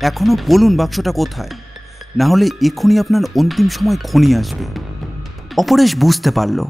এখনও বলুন বাক্সটা কোথায়? না হলে এখনই আপনার অন্তিম সময় খনি আসবে। অপরেশ বুঝতে পারল।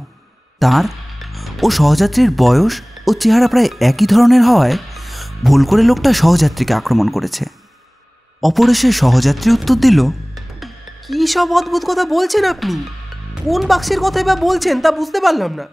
তার ও সহযাত্রীর বয়স ও চেহারা প্রায় একই ধরনের হওয়ায় ভুল করে লোকটা সহযাত্রীকে আক্রমণ করেছে। অপরেশের সহযাত্রী উত্তর দিল কী সব অদ্ভুত কথা বলছেন আপনি? কোন বাক্সের কথাই বা বলছেন তা বুঝতে পারলাম না।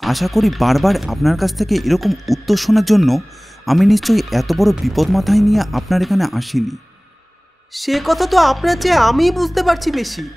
আশা করি বারবার আপনার কাছ থেকে এরকম উত্তর শোনার জন্য আমি নিশ্চয়ই এত বড় বিপদ মাথায় নিয়ে আপনার এখানে আসিনি। সে কথা তো আপনার চেয়ে আমিই বুঝতে পারছি বেশি।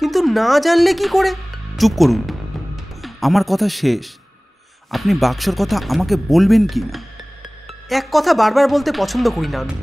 কিন্তু না জানলে কি করে? চুপ করুন। আমার কথা শেষ। আপনি বাক্সর কথা আমাকে বলবেন কি না? এক কথা বারবার বলতে পছন্দ করি না আমি।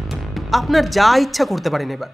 আপনার যা ইচ্ছা করতে পারেন এবার।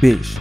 বেশ।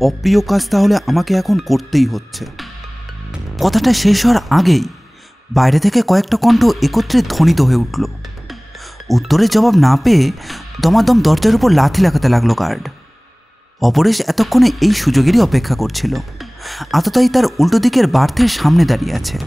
অপ্রিয় কাজ তাহলে আমাকে এখন করতেই হচ্ছে। কথাটা শেষ হওয়ার আগেই বাইরে থেকে কয়েকটা কণ্ঠ একত্রে ধ্বনিত হয়ে উঠল। উত্তরের জবাব না পেয়ে দমাদম দরজার উপর লাথি লাগাতে লাগল গার্ড। অপরেশ এতক্ষণে এই সুযোগেরই অপেক্ষা করছিল। আততাই তার উল্টো দিকের বার্থের সামনে দাঁড়িয়ে আছে।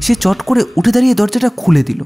সে চট করে উঠে দাঁড়িয়ে দরজাটা খুলে দিল।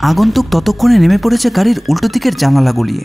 আগন্তুক ততক্ষণে নেমে পড়েছে গাড়ির উল্টো দিকের জানালা গলিয়ে।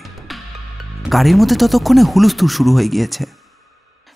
গাড়ির মধ্যে ততক্ষণে হুলস্থুল শুরু হয়ে গিয়েছে।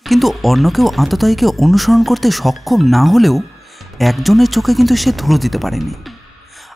কিন্তু অন্য কেউ আততায়ীকে অনুসরণ করতে সক্ষম না হলেও একজনের চোখে কিন্তু সে ধুলো দিতে পারেনি।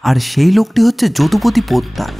আর সেই লোকটি হচ্ছে যদুপতি পোদ্দার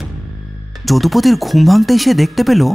যদুপতির ঘুম ভাঙতেই সে দেখতে পেল,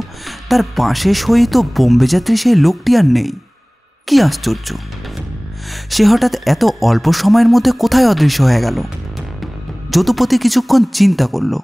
তার পাশে সহিত বোম্বে যাত্রী সেই লোকটি আর নেই। কি আশ্চর্য! সে হঠাৎ এত অল্প সময়ের মধ্যে কোথায় অদৃশ্য হয়ে গেল? যদুপতি কিছুক্ষণ চিন্তা করল।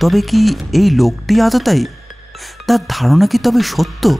তবে কি এই লোকটি আততায়ী তার ধারণা কি তবে সত্য?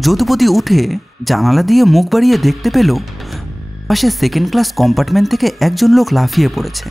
যদুপতি উঠে জানালা দিয়ে মুখ বাড়িয়ে দেখতে পেল, পাশে সেকেন্ড ক্লাস কম্পার্টমেন্ট থেকে একজন লোক লাফিয়ে পড়েছে।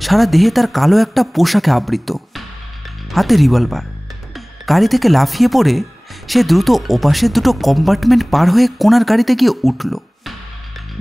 সারা দেহে তার কালো একটা পোশাকে আবৃত। হাতে রিভলভার গাড়ি থেকে লাফিয়ে পড়ে সে দ্রুত ওপাশের দুটো কম্পার্টমেন্ট পার হয়ে কোনার গাড়িতে গিয়ে উঠল।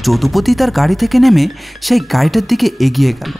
যদুপতি তার গাড়ি থেকে নেমে সেই গাড়িটার দিকে এগিয়ে গেল।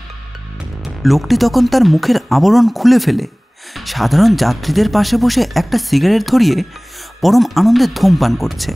লোকটি তখন তার মুখের আবরণ খুলে ফেলে। সাধারণ যাত্রীদের পাশে বসে একটা সিগারেট ধরিয়ে পরম আনন্দে ধূমপান করছে।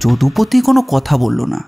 যদুপতি কোনো কথা বলল না।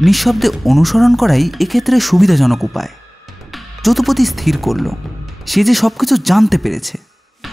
নিঃশব্দে অনুসরণ করাই এক্ষেত্রে সুবিধাজনক উপায়। যদুপতি স্থির করল, সে যে সব কিছু জানতে পেরেছে,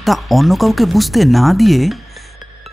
তা অন্য কাউকে বুঝতে না দিয়ে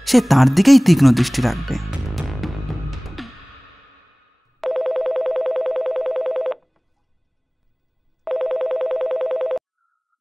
সে তার দিকেই তীক্ষ্ণ দৃষ্টি রাখবে।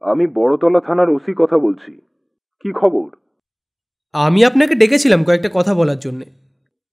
আমি বড়তলা থানার ওসি কথা বলছি। কি খবর? আমি আপনাকে ডেকেছিলাম কয়েকটা কথা বলার জন্যে।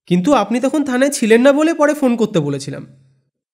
কিন্তু আপনি তখন থানায় ছিলেন না বলে পরে ফোন করতে বলেছিলাম।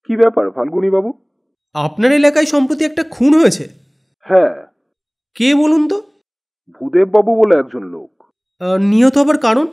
কি ব্যাপার ফাল্গুনি বাবু আপনার এলাকায় সম্প্রতি একটা খুন হয়েছে? হ্যাঁ। কে বলুন তো? ভূদেব বাবু বলে একজন লোক। নিহত হবার কারণ?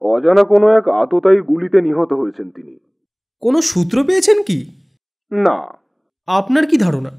অজানা কোনো এক আততায়ীর গুলিতে নিহত হয়েছেন তিনি। কোনো সূত্র পেয়েছেন কি? না। আপনার কি ধারণা?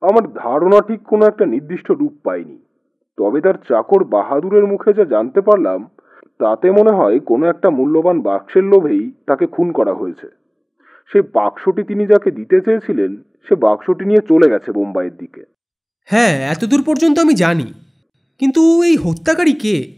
আমার ধারণা ঠিক কোনো একটা নির্দিষ্ট রূপ পাইনি তবে তার চাকর বাহাদুরের মুখে যা জানতে পারলাম তাতে মনে হয় কোনো একটা মূল্যবান বাক্সের লোভেই তাকে খুন করা হয়েছে। সেই বাক্সটি তিনি যাকে দিতে চেয়েছিলেন সে বাক্সটি নিয়ে চলে গেছে বোম্বাইয়ের দিকে। হ্যাঁ এতদূর পর্যন্ত আমি জানি। কিন্তু এই হত্যাকারী কে?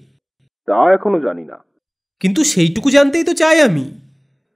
তা এখনও জানি না। কিন্তু সেইটুকু জানতেই তো চাই আমি।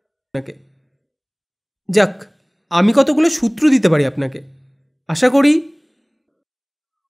আপনাকে। যাক আমি কতগুলো সূত্র দিতে পারি আপনাকে? আশা করি?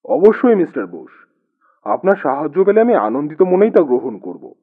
অবশ্যই মিস্টার বোস। আপনার সাহায্য পেলে আমি আনন্দিত মনেই তা গ্রহণ করব।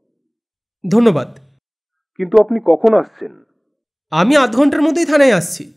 ধন্যবাদ। কিন্তু আপনি কখন আসছেন? আমি আধ ঘণ্টার মধ্যেই থানায় আসছি।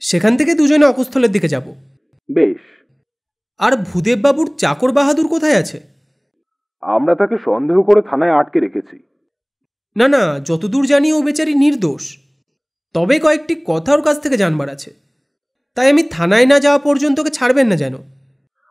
সেখান থেকে দুজনে অকস্থলের দিকে যাব। বেশ। আর ভূদেব বাবুর চাকর বাহাদুর কোথায় আছে? আমরা তাকে সন্দেহ করে থানায় আটকে রেখেছি। না না যতদূর জানি ও বেচারি নির্দোষ। তবে কয়েকটি কথা ওর কাছ থেকে জানবার আছে। তাই আমি থানায় না যাওয়া পর্যন্ত ওকে ছাড়বেন না যেন।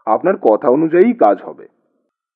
আপনার কথা অনুযায়ী কাজ হবে।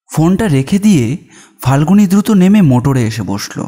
ফোনটা রেখে দিয়ে ফাল্গুনি দ্রুত নেমে মোটরে এসে বসল।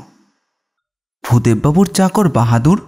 ভূদেববাবুর চাকর বাহাদুর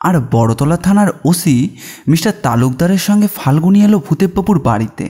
আর বড়তলা থানার ওসি মিস্টার তালুকদারের সঙ্গে ফাল্গুনি এলো ভূদেববাবুর বাড়িতে।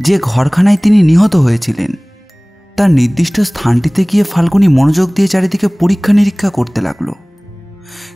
যে ঘরখানায় তিনি নিহত হয়েছিলেন, তার নির্দিষ্ট স্থানটিতে গিয়ে ফাল্গুনি মনোযোগ দিয়ে চারিদিকে পরীক্ষা নিরীক্ষা করতে লাগল।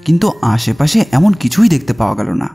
কিন্তু আশেপাশে এমন কিছুই দেখতে পাওয়া গেল না,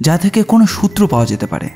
যা থেকে কোনো সূত্র পাওয়া যেতে পারে।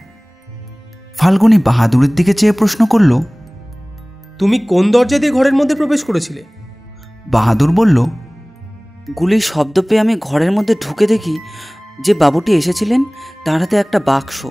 ফাল্গুনি বাহাদুরের দিকে চেয়ে প্রশ্ন করল তুমি কোন দরজা দিয়ে ঘরের মধ্যে প্রবেশ করেছিলে? বাহাদুর বলল গুলির শব্দ পেয়ে আমি ঘরের মধ্যে ঢুকে দেখি যে বাবুটি এসেছিলেন তার হাতে একটা বাক্স।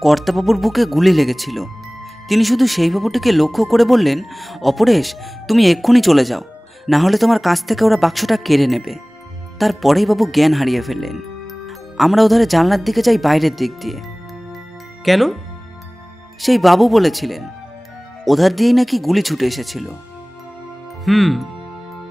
কর্তাবাবুর বুকে গুলি লেগেছিল। তিনি শুধু সেই বাবুটিকে লক্ষ্য করে বললেন অপরেশ তুমি এক্ষুনি চলে যাও। না হলে তোমার কাছ থেকে ওরা বাক্সটা কেড়ে নেবে। তারপরেই বাবু জ্ঞান হারিয়ে ফেললেন। আমরা ওধারে জানলার দিকে যাই বাইরের দিক দিয়ে। কেন? সেই বাবু বলেছিলেন ওধার দিয়েই নাকি গুলি ছুটে এসেছিল। হুম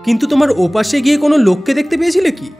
কিন্তু তোমার ওপাশে গিয়ে কোনো লোককে দেখতে পেয়েছিলে কি?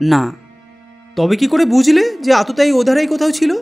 না। তবে কি করে বুঝলে যে আততাই ওধারেই কোথাও ছিল?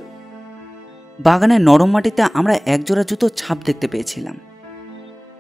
বাগানের নরম মাটিতে আমরা একজোড়া জুতো ছাপ দেখতে পেয়েছিলাম।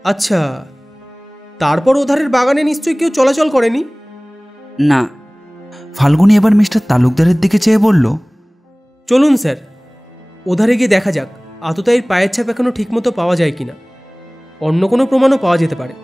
আচ্ছা তারপর ওধারের বাগানে নিশ্চয়ই কেউ চলাচল করেনি? না। ফাল্গুনি এবার মিস্টার তালুকদারের দিকে চেয়ে বলল চলুন স্যার ওধারে গিয়ে দেখা যাক। আততায়ীর পায়ের ছাপ এখনও ঠিকমতো পাওয়া যায় কিনা? অন্য কোনো প্রমাণও পাওয়া যেতে পারে।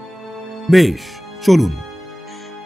বেশ চলুন।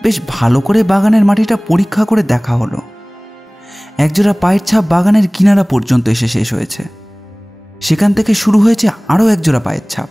বেশ ভালো করে বাগানের মাটিটা পরীক্ষা করে দেখা হলো। একজোড়া পায়ের ছাপ বাগানের কিনারা পর্যন্ত এসে শেষ হয়েছে। সেখান থেকে শুরু হয়েছে আরও একজোড়া পায়ের ছাপ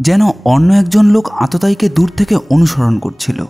যেন অন্য একজন লোক আততায়ীকে দূর থেকে অনুসরণ করছিল।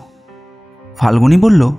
ফাল্গুনি বলল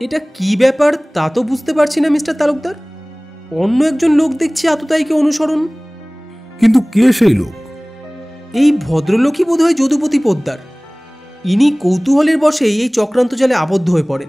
এটা কি ব্যাপার? তা তো বুঝতে পারছি না মিস্টার তালুকদার। অন্য একজন লোক দেখছি আততায়ীকে অনুসরণ? কিন্তু কে সেই লোক? এই ভদ্রলোকই বোধহয় যদুপতি পোদ্দার। ইনি কৌতূহলের বশেই এই চক্রান্ত জালে আবদ্ধ হয়ে পড়েন।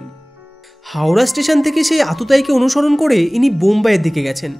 হাওড়া স্টেশন থেকে সেই আততায়ীকে অনুসরণ করে ইনি বোম্বাইয়ের দিকে গেছেন।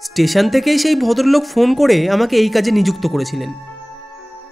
স্টেশন থেকেই সেই ভদ্রলোক ফোন করে আমাকে এই কাজে নিযুক্ত করেছিলেন।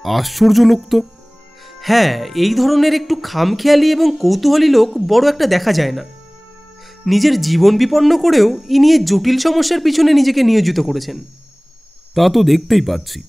আশ্চর্য লোক তো। হ্যাঁ এই ধরনের একটু খামখেয়ালি এবং কৌতূহলী লোক বড় একটা দেখা যায় না। নিজের জীবন বিপন্ন করেও ইনি এই জটিল সমস্যার পিছনে নিজেকে নিয়োজিত করেছেন। তা তো দেখতেই পাচ্ছি।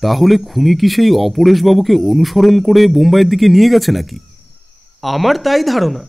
তাহলে খুনি কি সেই অপরেশবাবুকে অনুসরণ করে বোম্বাইয়ের দিকে নিয়ে গেছে নাকি? আমার তাই ধারণা।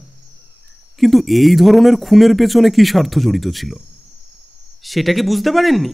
কিন্তু এই ধরনের খুনের পেছনে কি স্বার্থ জড়িত ছিল? সেটা কি বুঝতে পারেননি?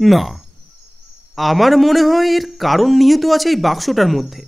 না। আমার মনে হয় এর কারণ নিহিত আছে এই বাক্সটার মধ্যে।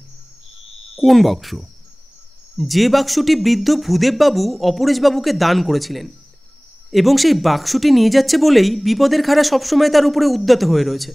কোন বাক্স? যে বাক্সটি বৃদ্ধ ভূদেববাবু অপরেশবাবুকে দান করেছিলেন এবং সেই বাক্সটি নিয়ে যাচ্ছে বলেই বিপদের খাড়া সবসময় তার উপরে উদ্যত হয়ে রয়েছে।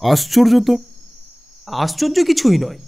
আশ্চর্য তো। আশ্চর্য কিছুই নয়।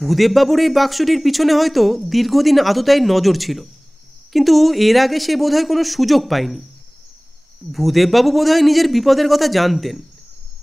ভূদেববাবুর এই বাক্সটির পিছনে হয়তো দীর্ঘদিন আততায়ীর নজর ছিল কিন্তু এর আগে সে বোধহয় কোনো সুযোগ পায়নি। ভূদেববাবু বোধহয় নিজের বিপদের কথা জানতেন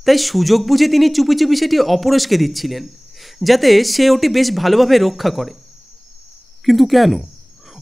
তাই সুযোগ বুঝে তিনি চুপি চুপি সেটি অপরশকে দিচ্ছিলেন যাতে সে ওটি বেশ ভালোভাবে রক্ষা করে। কিন্তু কেন?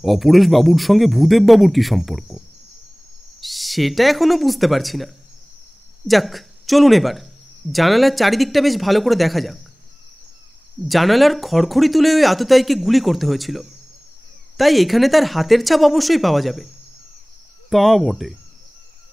অপরেশ বাবুর সঙ্গে ভূদেব বাবুর কি সম্পর্ক? সেটা এখনও বুঝতে পারছি না। যাক চলুন এবার। জানালার চারিদিকটা বেশ ভালো করে দেখা যাক। জানালার খড়খড়ি তুলে ওই আততায়ীকে গুলি করতে হয়েছিল। তাই এখানে তার হাতের ছাপ অবশ্যই পাওয়া যাবে। তা বটে।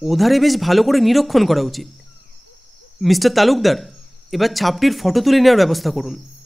ওধারে বেশ ভালো করে নিরীক্ষণ করা উচিত। মিস্টার তালুকদার এবার ছাপটির ফটো তুলে নেওয়ার ব্যবস্থা করুন।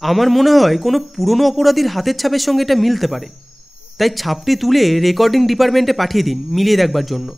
আমার মনে হয় কোনো পুরনো অপরাধীর হাতের ছাপের সঙ্গে এটা মিলতে পারে। তাই ছাপটি তুলে রেকর্ডিং ডিপার্টমেন্টে পাঠিয়ে দিন মিলিয়ে দেখবার জন্য।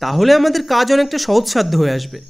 তাহলে আমাদের কাজ অনেকটা সহজসাধ্য হয়ে আসবে।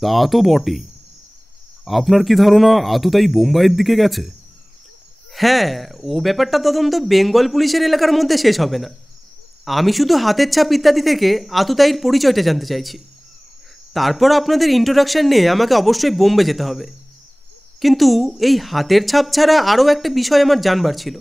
তা তো বটেই। আপনার কি ধারণা আততাই বোম্বাইয়ের দিকে গেছে? হ্যাঁ ও ব্যাপারটা তদন্ত বেঙ্গল পুলিশের এলাকার মধ্যে শেষ হবে না। আমি শুধু হাতের ছাপ ইত্যাদি থেকে আততায়ীর পরিচয়টা জানতে চাইছি। তারপর আপনাদের ইন্ট্রোডাকশন নিয়ে আমাকে অবশ্যই বোম্বে যেতে হবে। কিন্তু এই হাতের ছাপ ছাড়া আরও একটা বিষয় আমার জানবার ছিল।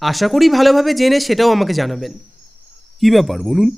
আশা করি ভালোভাবে জেনে সেটাও আমাকে জানাবেন। কি ব্যাপার বলুন?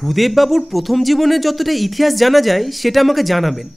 ভূদেববাবুর প্রথম জীবনের যতটা ইতিহাস জানা যায় সেটা আমাকে জানাবেন।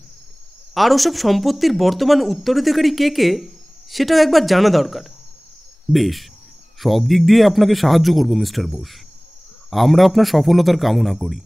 আর ওসব সম্পত্তির বর্তমান উত্তরাধিকারী কে কে সেটাও একবার জানা দরকার। বেশ সব দিক দিয়ে আপনাকে সাহায্য করব মিস্টার বোস। আমরা আপনার সফলতার কামনা করি।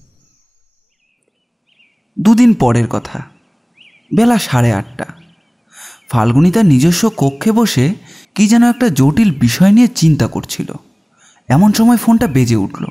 দুদিন পরের কথা। বেলা সাড়ে আটটা। ফাল্গুনি তার নিজস্ব কক্ষে বসে কি যেন একটা জটিল বিষয় নিয়ে চিন্তা করছিল। এমন সময় ফোনটা বেজে উঠল।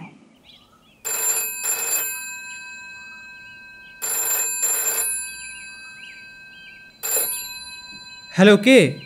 হ্যালো কে?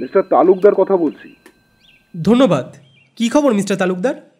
মিস্টার তালুকদার কথা বলছি। ধন্যবাদ। কি খবর মিস্টার তালুকদার?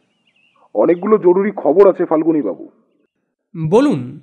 অনেকগুলো জরুরি খবর আছে ফাল্গুনী বাবু বলুন।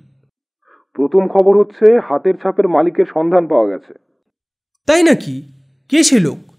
প্রথম খবর হচ্ছে হাতের ছাপের মালিকের সন্ধান পাওয়া গেছে। তাই নাকি? কে সে লোক?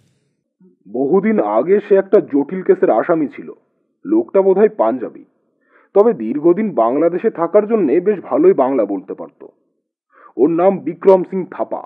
বহুদিন আগে সে একটা জটিল কেসের আসামি ছিল। লোকটা বোধহয় পাঞ্জাবি। তবে দীর্ঘদিন বাংলাদেশে থাকার জন্যে বেশ ভালোই বাংলা বলতে পারত। ওর নাম বিক্রম সিং থাপা।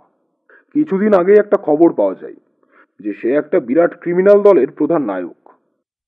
কিছুদিন আগে একটা খবর পাওয়া যায় যে সে একটা বিরাট ক্রিমিনাল দলের প্রধান নায়ক।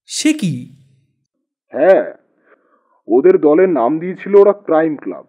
সে কি? হ্যাঁ ওদের দলের নাম দিয়েছিল ওরা ক্রাইম ক্লাব।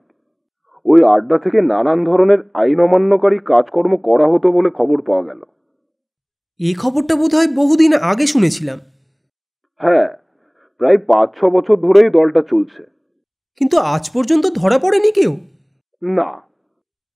ওই আড্ডা থেকে নানান ধরনের আইন অমান্যকারী কাজকর্ম করা হতো বলে খবর পাওয়া গেল। এই খবরটা বোধহয় বহুদিন আগে শুনেছিলাম। হ্যাঁ প্রায় পাঁচ ছ বছর ধরেই দলটা চলছে। কিন্তু আজ পর্যন্ত ধরা পড়েনি কেউ? না।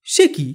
সে কি?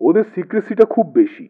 ওদের সিক্রেসিটা খুব বেশি।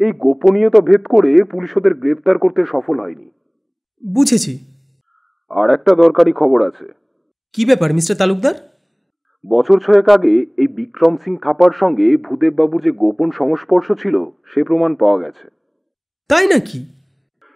এই গোপনীয়তা ভেদ করে পুলিশ ওদের গ্রেপ্তার করতে সফল হয়নি। বুঝেছি। আর একটা দরকারি খবর আছে। কি ব্যাপার মিস্টার তালুকদার? বছর ছয়েক আগে এই বিক্রম সিং থাপার সঙ্গে ভূদেব বাবুর যে গোপন সংস্পর্শ ছিল সে প্রমাণ পাওয়া গেছে। তাই নাকি?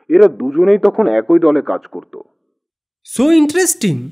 এরা দুজনেই তখন একই দলে কাজ করত। সো ইন্টারেস্টিং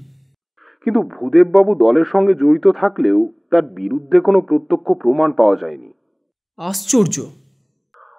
কিন্তু ভূদেব বাবু দলের সঙ্গে জড়িত থাকলেও তার বিরুদ্ধে কোনো প্রত্যক্ষ প্রমাণ পাওয়া যায়নি। আশ্চর্য!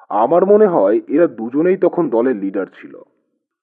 আমার মনে হয় এরা দুজনেই তখন দলের লিডার ছিল।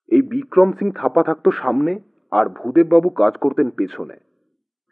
এই বিক্রম সিং থাপা থাকতো সামনে আর ভূদেব বাবু কাজ করতেন পেছনে।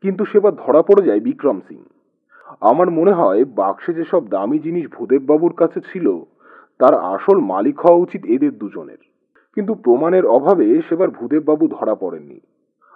কিন্তু সেবার ধরা পড়ে যায় বিক্রম সিং। আমার মনে হয় বাক্সে যেসব দামি জিনিস ভূদেব বাবুর কাছে ছিল, তার আসল মালিক হওয়া উচিত এদের দুজনের। কিন্তু প্রমাণের অভাবে সেবার ভূদেব বাবু ধরা পড়েননি।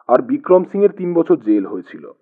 আর বিক্রম সিং এর তিন বছর জেল হয়েছিল।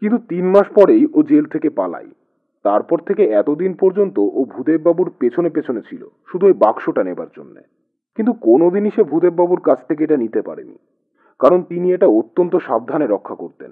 কিন্তু তিন মাস পরেই ও জেল থেকে পালায়। তারপর থেকে এতদিন পর্যন্ত ও ভূদেব বাবুর পেছনে পেছনে ছিল, শুধু ওই বাক্সটা নেবার জন্যে। কিন্তু কোনোদিনই সে ভূদেব বাবুর কাছ থেকে এটা নিতে পারেনি। কারণ তিনি এটা অত্যন্ত সাবধানে রক্ষা করতেন।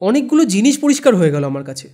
অনেকগুলো জিনিস পরিষ্কার হয়ে গেল আমার কাছে।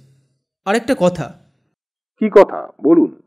আরেকটা কথা। কি কথা? বলুন।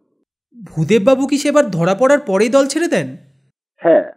ভূদেববাবু কি সেবার ধরা পড়ার পরেই দল ছেড়ে দেন? হ্যাঁ।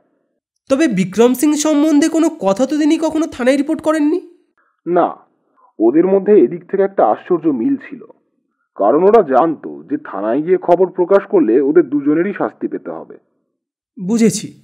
তবে বিক্রম সিং সম্বন্ধে কোনো কথা তো তিনি কখনো থানায় রিপোর্ট করেননি? না। ওদের মধ্যে এদিক থেকে একটা আশ্চর্য মিল ছিল। কারণ ওরা জানতো যে থানায় গিয়ে খবর প্রকাশ করলে ওদের দুজনেরই শাস্তি পেতে হবে। বুঝেছি।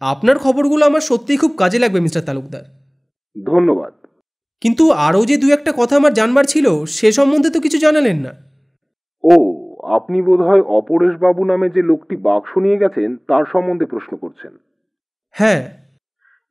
আপনার খবরগুলো আমার সত্যিই খুব কাজে লাগবে মিস্টার তালুকদার। ধন্যবাদ। কিন্তু আরও যে দু একটা কথা আমার জানবার ছিল সে সম্বন্ধে তো কিছু জানালেন না। ও আপনি বোধহয় অপরেশ বাবু নামে যে লোকটি বাক্স নিয়ে গেছেন তার সম্বন্ধে প্রশ্ন করছেন। হ্যাঁ।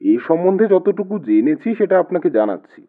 এ সম্বন্ধে যতটুকু জেনেছি সেটা আপনাকে জানাচ্ছি।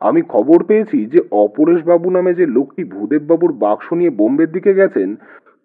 আমি খবর পেয়েছি যে অপরেশ বাবু নামে যে লোকটি ভূদেববাবুর বাক্স নিয়ে বোম্বের দিকে গেছেন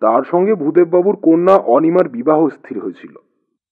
তার সঙ্গে ভূদেববাবুর কন্যা অনিমার বিবাহ স্থির হয়েছিল।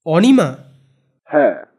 অনিমা? হ্যাঁ।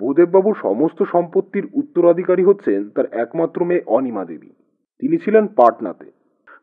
ভূদেব বাবুর সমস্ত সম্পত্তির উত্তরাধিকারী হচ্ছেন তার একমাত্র মেয়ে অনিমা দেবী। তিনি ছিলেন পাটনাতে।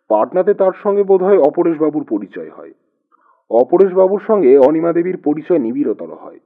পাটনাতে তার সঙ্গে বোধহয় অপরেশ বাবুর পরিচয় হয়। অপরেশ বাবুর সঙ্গে অনিমা দেবীর পরিচয় নিবিড়তর হয়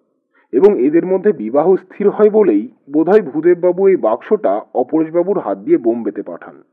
এবং এদের মধ্যে বিবাহ স্থির হয় বলেই বোধহয় ভূদেববাবু এই বাক্সটা অপরেশবাবুর হাত দিয়ে বোম্বেতে পাঠান।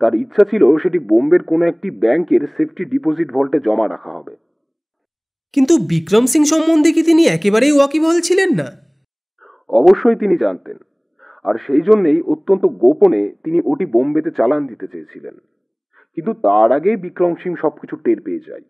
তার ইচ্ছা ছিল সেটি বোম্বের কোনো একটি ব্যাংকের সেফটি ডিপোজিট ভল্টে জমা রাখা হবে। কিন্তু বিক্রম সিং সম্বন্ধে কি তিনি একেবারেই ওয়াকিবহাল ছিলেন না? অবশ্যই তিনি জানতেন। আর সেই জন্যেই অত্যন্ত গোপনে তিনি ওটি বোম্বেতে চালান দিতে চেয়েছিলেন। কিন্তু তার আগেই বিক্রম সিং সবকিছু টের পেয়ে যায়।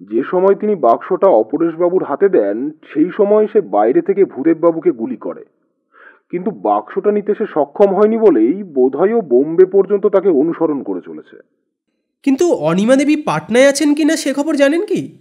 যে সময় তিনি বাক্সটা অপরেশবাবুর হাতে দেন সেই সময় সে বাইরে থেকে ভূদেববাবুকে গুলি করে। কিন্তু বাক্সটা নিতে সে সক্ষম হয়নি বলেই বোধহয় বোম্বে পর্যন্ত তাকে অনুসরণ করে চলেছে। কিন্তু অনিমা দেবী পাটনায় আছেন কিনা সে খবর জানেন কি?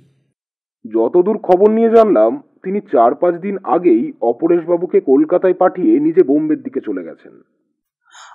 যতদূর খবর নিয়ে জানলাম তিনি চার পাঁচ দিন আগেই অপরেশবাবুকে কলকাতায় পাঠিয়ে নিজে বোম্বের দিকে চলে গেছেন।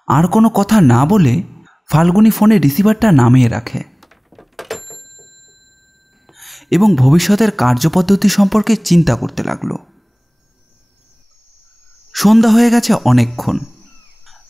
আর কোনো কথা না বলে ফাল্গুনি ফোনে রিসিভারটা নামিয়ে রাখে। এবং ভবিষ্যতের কার্যপদ্ধতি সম্পর্কে চিন্তা করতে লাগল। সন্ধ্যা হয়ে গেছে অনেকক্ষণ।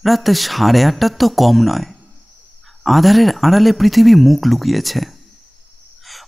রাত সাড়ে আটটার তো কম নয়। আধারের আড়ালে পৃথিবী মুখ লুকিয়েছে।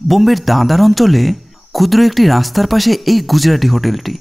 বোম্বের দাদার অঞ্চলে ক্ষুদ্র একটি রাস্তার পাশে এই গুজরাটি হোটেলটি।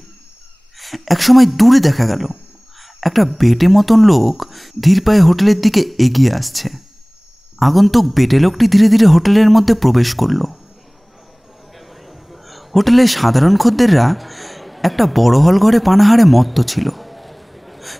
একসময় দূরে দেখা গেল। একটা বেটে মতন লোক ধীর পায়ে হোটেলের দিকে এগিয়ে আসছে। আগন্তুক বেটে লোকটি ধীরে ধীরে হোটেলের মধ্যে প্রবেশ করল। হোটেলের সাধারণ খদ্দেররা একটা বড় হল ঘরে পানাহারে মত্ত ছিল।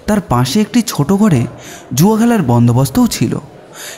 তার পাশে একটি ছোট ঘরে জুয়া খেলার বন্দোবস্তও ছিল।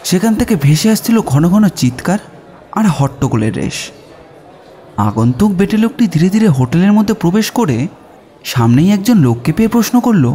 সেখান থেকে ভেসে আসছিল ঘন ঘন চিৎকার আর হট্টগোলের রেশ। আগন্তুক বেটে লোকটি ধীরে ধীরে হোটেলের মধ্যে প্রবেশ করে সামনেই একজন লোককে পেয়ে প্রশ্ন করল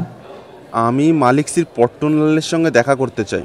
আমি মালিক শ্রী পট্টনলালের সঙ্গে দেখা করতে চাই।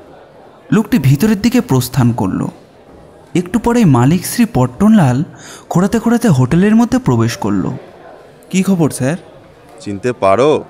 লোকটি ভিতরের দিকে প্রস্থান করল। একটু পরে মালিক শ্রী পট্টনলাল খোঁড়াতে খোঁড়াতে হোটেলের মধ্যে প্রবেশ করল। কি খবর স্যার? চিনতে পারো।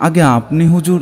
আগে আপনি হুজুর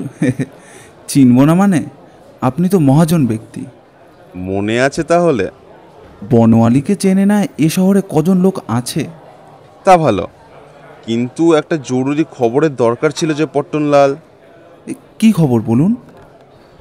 চিনব না মানে? আপনি তো মহাজন ব্যক্তি। মনে আছে তাহলে? বনওয়ালিকে চেনে না এ শহরে কজন লোক আছে? তা ভালো। কিন্তু একটা জরুরি খবরের দরকার ছিল যে পট্টনলাল। এ, কি খবর বলুন?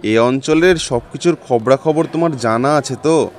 এ অঞ্চলের সব কিছুর খবরাখবর তোমার জানা আছে তো?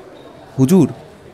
হুজুর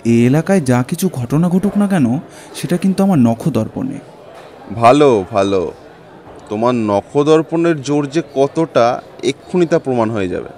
এই এলাকায় যা কিছু ঘটনা ঘটুক না কেন সেটা কিন্তু আমার নখদর্পণে। ভালো ভালো। তোমার নখদর্পণের জোর যে কতটা এক্ষুনি তা প্রমাণ হয়ে যাবে।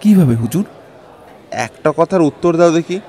কীভাবে হুজুর? একটা কথার উত্তর দাও দেখি।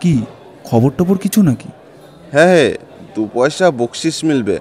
কি খবর টবর কিছু নাকি? হ্যাঁ হ্যাঁ দু পয়সা বকশিস মিলবে।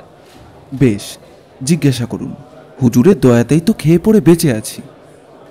বেশ জিজ্ঞাসা করুন। হুজুরের দয়াতেই তো খেয়ে পড়ে বেঁচে আছি।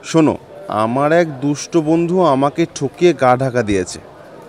শোনো আমার এক দুষ্ট বন্ধু আমাকে ঠকিয়ে গা ঢাকা দিয়েছে।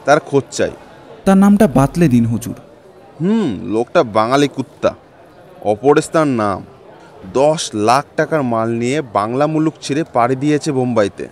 তার খোঁজ চাই। তার নামটা বাতলে দিন হুজুর। হুম লোকটা বাঙালি কুত্তা। অপরেশ তার নাম। দশ লাখ টাকার মাল নিয়ে বাংলা মুলুক ছেড়ে পাড়ি দিয়েছে বোম্বাইতে।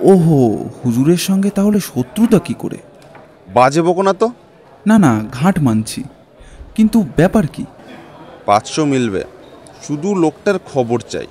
ওহো হুজুরের সঙ্গে তাহলে শত্রুতা কি করে? বাজে বকো না তো। না না ঘাট মানছি। কিন্তু ব্যাপার কি? পাঁচশো মিলবে। শুধু লোকটার খবর চাই।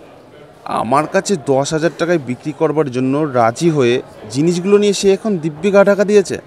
আমার কাছে দশ হাজার টাকায় বিক্রি করবার জন্য রাজি হয়ে জিনিসগুলো নিয়ে সে এখন দিব্যি গা ঢাকা দিয়েছে।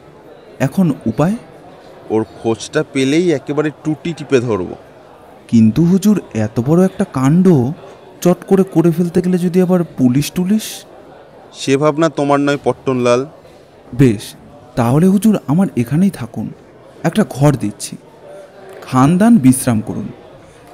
এখন উপায়? ওর খোঁজটা পেলেই একেবারে টুটি টিপে ধরবো। কিন্তু হুজুর এত বড় একটা কাণ্ড চট করে করে ফেলতে গেলে যদি আবার পুলিশ টুলিশ? সে ভাবনা তোমার নয় পট্টনলাল। বেশ তাহলে হুজুর আমার এখানেই থাকুন। একটা ঘর দিচ্ছি। খানদান বিশ্রাম করুন।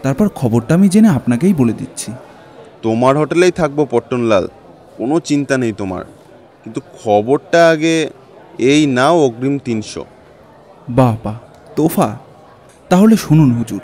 তারপর খবরটা আমি জেনে আপনাকেই বলে দিচ্ছি। তোমার হোটেলেই থাকব পট্টনলাল। কোনো চিন্তা নেই তোমার। কিন্তু খবরটা আগে এই নাও অগ্রিম তিনশো। বাহ বাহ তোফা তাহলে শুনুন হুজুর।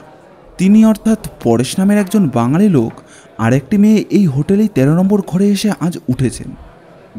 তিনি অর্থাৎ পরেশ নামের একজন বাঙালি লোক আর একটি মেয়ে এই হোটেলেই তেরো নম্বর ঘরে এসে আজ উঠেছেন।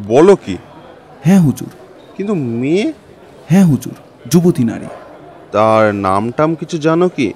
বলো কি? হ্যাঁ হুজুর। কিন্তু মেয়ে? হ্যাঁ হুজুর যুবতী নারী। তার নাম টাম কিছু জানো কি?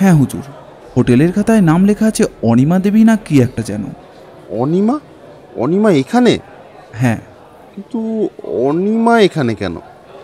হ্যাঁ হুজুর হোটেলের খাতায় নাম লেখা আছে অনিমা দেবী না কি একটা যেন। অনিমা? অনিমা এখানে? হ্যাঁ। কিন্তু অনিমা এখানে কেন?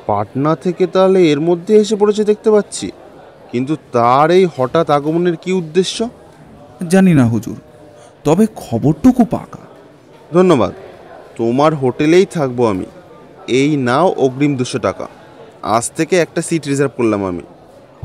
পাটনা থেকে তাহলে এর মধ্যে এসে পড়েছে দেখতে পাচ্ছি। কিন্তু তার এই হঠাৎ আগমনের কি উদ্দেশ্য? জানি না হুজুর তবে খবরটুকু পাকা। ধন্যবাদ। তোমার হোটেলেই থাকব আমি। এই নাও অগ্রিম দুশো টাকা। আজ থেকে একটা সিট রিজার্ভ করলাম আমি।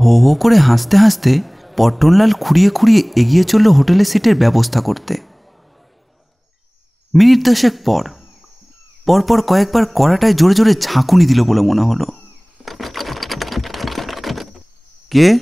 হো হো করে হাসতে হাসতে পট্টনলাল খুঁড়িয়ে খুঁড়িয়ে এগিয়ে চলল হোটেলের সিটের ব্যবস্থা করতে। মিনিট দশেক পর পরপর কয়েকবার কড়াটায় জোরে জোরে ঝাঁকুনি দিল বলে মনে হলো। কে?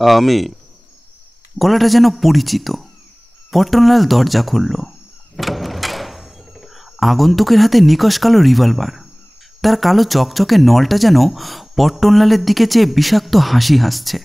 আমি। গলাটা যেন পরিচিত। পট্টনলাল দরজা খুলল। আগন্তুকের হাতে নিকশ কালো রিভলভার। তার কালো চকচকে নলটা যেন পট্টনলালের দিকে চেয়ে বিষাক্ত হাসি হাসছে।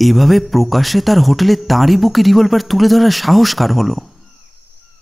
এভাবে প্রকাশ্যে তার হোটেলে তাঁরই বুকে রিভলভার তুলে ধরার সাহস কার হলো?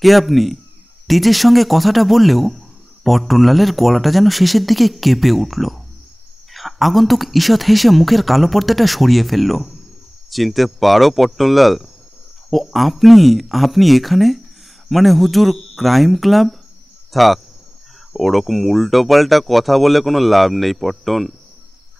কে আপনি? তেজের সঙ্গে কথাটা বললেও পট্টনলালের গলাটা যেন শেষের দিকে কেঁপে উঠল। আগন্তুক ঈষৎ হেসে মুখের কালো পর্দাটা সরিয়ে ফেলল। চিনতে পারো পট্টনলাল? ও আপনি আপনি এখানে? মানে হুজুর ক্রাইম ক্লাব? থাক। ওরকম উল্টোপাল্টা কথা বলে কোনো লাভ নেই, পট্টন।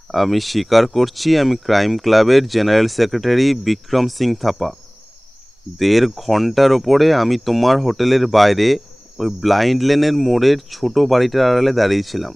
আমি স্বীকার করছি, আমি ক্রাইম ক্লাবের জেনারেল সেক্রেটারি বিক্রম সিং থাপা। দেড় ঘণ্টার ওপরে আমি তোমার হোটেলের বাইরে ওই ব্লাইন্ড লেনের মোড়ের ছোট বাড়িটার আড়ালে দাঁড়িয়েছিলাম।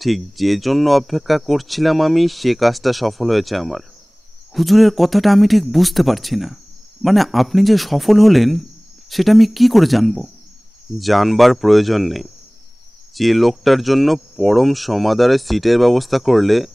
ঠিক যে জন্য অপেক্ষা করছিলাম আমি, সে কাজটা সফল হয়েছে আমার। হুজুরের কথাটা আমি ঠিক বুঝতে পারছি না। মানে আপনি যে সফল হলেন, সেটা আমি কি করে জানব? জানবার প্রয়োজন নেই। যে লোকটার জন্য পরম সমাদারে সিটের ব্যবস্থা করলে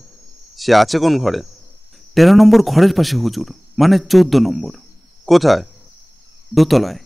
সে আছে কোন ঘরে? তেরো নম্বর ঘরের পাশে হুজুর মানে চোদ্দ নম্বর। কোথায়? দোতলায়।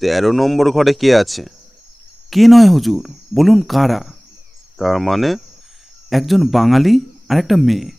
তেরো নম্বর ঘরে কে আছে? কে নয় হুজুর বলুন কারা? তার মানে? একজন বাঙালি আর একটা মেয়ে।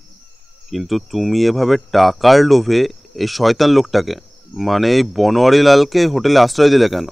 কিন্তু তুমি এভাবে টাকার লোভে এই শয়তান লোকটাকে মানে এই বনোয়ারি লালকে হোটেলে আশ্রয় দিলে কেন?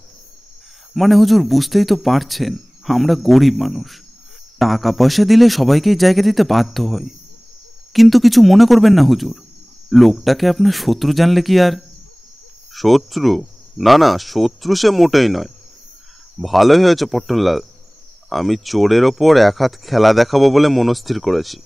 মানে হুজুর বুঝতেই তো পারছেন, আমরা গরিব মানুষ। টাকা পয়সা দিলে সবাইকেই জায়গা দিতে বাধ্য হই। কিন্তু কিছু মনে করবেন না হুজুর, লোকটাকে আপনার শত্রু জানলে কি আর? শত্রু? না না, শত্রু সে মোটেই নয়। ভালোই হয়েছে পট্টনলাল, আমি চোরের ওপর এক হাত খেলা দেখাবো বলে মনস্থির করেছি।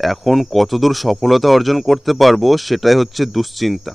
এখন কতদূর সফলতা অর্জন করতে পারব সেটাই হচ্ছে দুশ্চিন্তা।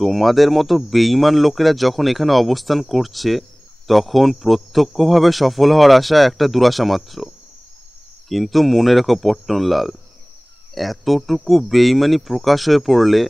তোমাদের মতো বেইমান লোকেরা যখন এখানে অবস্থান করছে তখন প্রত্যক্ষভাবে সফল হওয়ার আশা একটা দুরাশা মাত্র। কিন্তু মনে রেখো পট্টনলাল এতটুকু বেইমানি প্রকাশ হয়ে পড়লে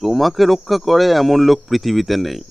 তোমাকে রক্ষা করে এমন লোক পৃথিবীতে নেই।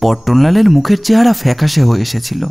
পট্টনলালের মুখের চেহারা ফ্যাকাশে হয়ে এসেছিল।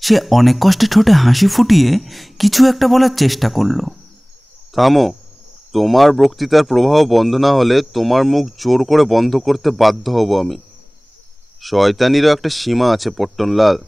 সে অনেক কষ্টে ঠোঁটে হাসি ফুটিয়ে কিছু একটা বলার চেষ্টা করল। থামো তোমার বক্তৃতার প্রবাহ বন্ধ না হলে তোমার মুখ জোর করে বন্ধ করতে বাধ্য হব আমি। শয়তানিরও একটা সীমা আছে পট্টনলাল।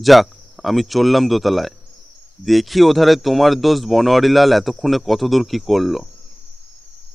যাক আমি চললাম দোতলায়। দেখি ওধারে তোমার দোস্ত বনোয়ারিলাল এতক্ষণে কতদূর কি করল।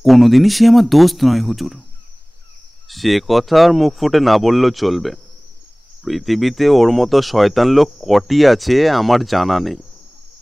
কোনোদিনই সে আমার দোস্ত নয় হুজুর। সে কথা আর মুখ ফুটে না বললেও চলবে। পৃথিবীতে ওর মতো শয়তান লোক কটি আছে আমার জানা নেই।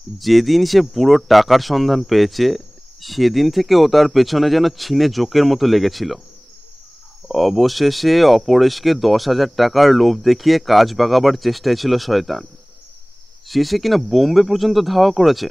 যেদিন সে পুরো টাকার সন্ধান পেয়েছে সেদিন থেকে ও তার পেছনে যেন ছিনে জোকের মতো লেগেছিল। অবশেষে অপরেশকে দশ হাজার টাকার লোভ দেখিয়ে কাজ বাগাবার চেষ্টায় ছিল শয়তান। শেষে কিনা বোম্বে পর্যন্ত ধাওয়া করেছে।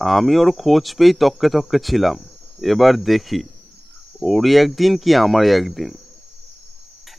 আমি ওর খোঁজ পেয়েই তককে তককে ছিলাম। এবার দেখি, ওরই একদিন কি আমারই একদিন।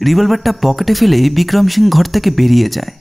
রিভলভারটা পকেটে ফেলে বিক্রম সিং ঘর থেকে বেরিয়ে যায়।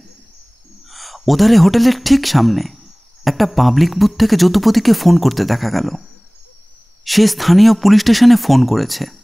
ওধারে হোটেলের ঠিক সামনে একটা পাবলিক বুথ থেকে যদুপতিকে ফোন করতে দেখা গেল। সে স্থানীয় পুলিশ স্টেশনে ফোন করেছে।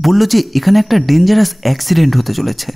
বলল যে এখানে একটা ডেঞ্জারাস অ্যাক্সিডেন্ট হতে চলেছে।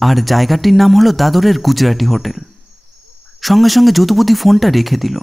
আর জায়গাটির নাম হলো দাদরের গুজরাটি হোটেল। সঙ্গে সঙ্গে যদুপতি ফোনটা রেখে দিল।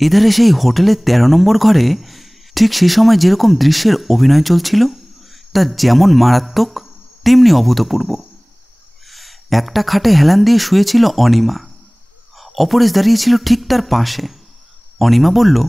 এধারে সেই হোটেলের তেরো নম্বর ঘরে ঠিক সে সময় যেরকম দৃশ্যের অভিনয় চলছিল তা যেমন মারাত্মক, তেমনি অভূতপূর্ব। একটা খাটে হেলান দিয়ে শুয়েছিল অনিমা। অপরেশ দাঁড়িয়েছিল ঠিক তার পাশে। অনিমা বলল,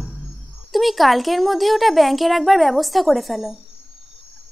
তুমি কালকের মধ্যে ওটা ব্যাংকে রাখবার ব্যবস্থা করে ফেলো।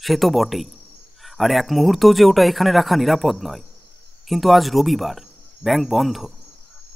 সে তো বটেই। আর এক মুহূর্তও যে ওটা এখানে রাখা নিরাপদ নয়। কিন্তু আজ রবিবার ব্যাংক বন্ধ।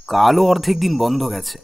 কালও অর্ধেক দিন বন্ধ গেছে।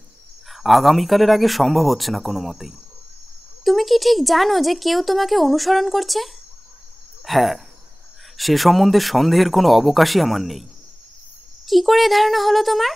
আগামীকালের আগে সম্ভব হচ্ছে না কোনো মতেই। তুমি কি ঠিক জানো যে কেউ তোমাকে অনুসরণ করছে? হ্যাঁ সে সম্বন্ধে সন্দেহের কোনো অবকাশই আমার নেই। কি করে ধারণা হলো তোমার?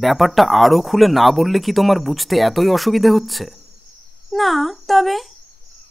ব্যাপারটা আরও খুলে না বললে কি তোমার বুঝতে এতই অসুবিধে হচ্ছে? না তবে?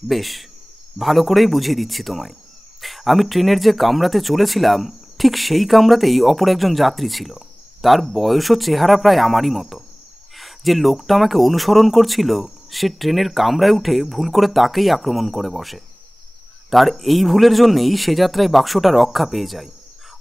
বেশ। ভালো করেই বুঝিয়ে দিচ্ছি তোমায়। আমি ট্রেনের যে কামরাতে চলেছিলাম, ঠিক সেই কামরাতেই অপর একজন যাত্রী ছিল। তার বয়স ও চেহারা প্রায় আমারই মতো। যে লোকটা আমাকে অনুসরণ করছিল, সে ট্রেনের কামরায় উঠে ভুল করে তাকেই আক্রমণ করে বসে। তার এই ভুলের জন্যেই সে যাত্রায় বাক্সটা রক্ষা পেয়ে যায়।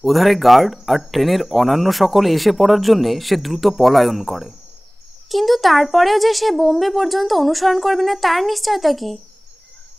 ওধারে গার্ড আর ট্রেনের অন্যান্য সকলে এসে পড়ার জন্যে সে দ্রুত পলায়ন করে। কিন্তু তারপরেও যে সে বোম্বে পর্যন্ত অনুসরণ করবে না, তার নিশ্চয়তা কি?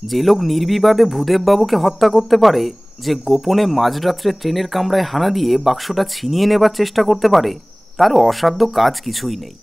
যে লোক নির্বিবাদে ভূদেববাবুকে হত্যা করতে পারে যে গোপনে মাঝরাত্রে ট্রেনের কামরায় হানা দিয়ে বাক্সটা ছিনিয়ে নেবার চেষ্টা করতে পারে তার অসাধ্য কাজ কিছুই নেই।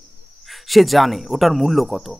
সে জানে ওটার মূল্য কত।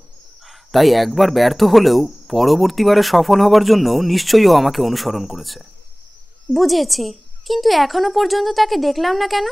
তাই একবার ব্যর্থ হলেও পরবর্তীবারে সফল হবার জন্য নিশ্চয়ই ও আমাকে অনুসরণ করেছে। বুঝেছি কিন্তু এখনও পর্যন্ত তাকে দেখলাম না কেন?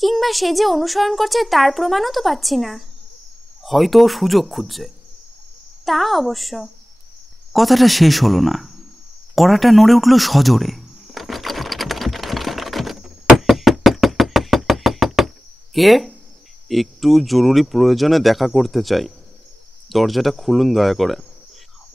কিংবা সে যে অনুসরণ করছে তার প্রমাণও তো পাচ্ছি না। হয়তো সুযোগ খুঁজছে। তা অবশ্য। কথাটা শেষ হলো না। কড়াটা নড়ে উঠল সজোরে। কে? একটু জরুরি প্রয়োজনে দেখা করতে চাই। দরজাটা খুলুন দয়া করে।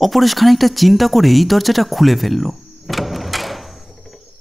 অপরেশ খানিকটা চিন্তা করেই দরজাটা খুলে ফেলল।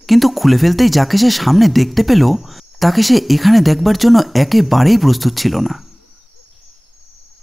কিন্তু খুলে ফেলতেই যাকে সে সামনে দেখতে পেল তাকে সে এখানে দেখবার জন্য একেবারেই প্রস্তুত ছিল না।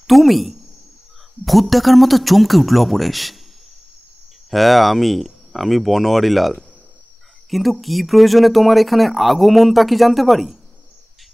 তুমি? ভূত দেখার মতো চমকে উঠল অপরেশ। হ্যাঁ আমি আমি বনোয়ারি লাল। কিন্তু কি প্রয়োজনে তোমার এখানে আগমন তা কি জানতে পারি?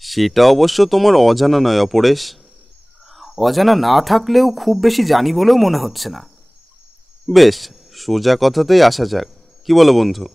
সেটা অবশ্য তোমার অজানা নয় অপরেশ। অজানা না থাকলেও খুব বেশি জানি বলেও মনে হচ্ছে না। বেশ সোজা কথাতেই আসা যাক। কি বলো বন্ধু?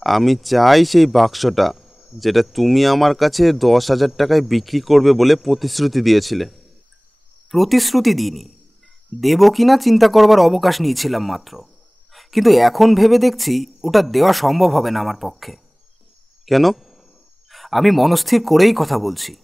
আমি চাই সেই বাক্সটা যেটা তুমি আমার কাছে দশ হাজার টাকায় বিক্রি করবে বলে প্রতিশ্রুতি দিয়েছিলে। প্রতিশ্রুতি দিইনি। দেব কিনা চিন্তা করবার অবকাশ নিয়েছিলাম মাত্র। কিন্তু এখন ভেবে দেখছি ওটা দেওয়া সম্ভব হবে না আমার পক্ষে। কেন? আমি মনস্থির করেই কথা বলছি।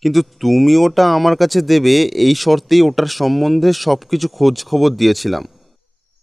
কিন্তু তুমি ওটা আমার কাছে দেবে এই শর্তেই ওটার সম্বন্ধে সব কিছু খোঁজ খবর দিয়েছিলাম।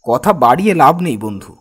কথা বাড়িয়ে লাভ নেই বন্ধু।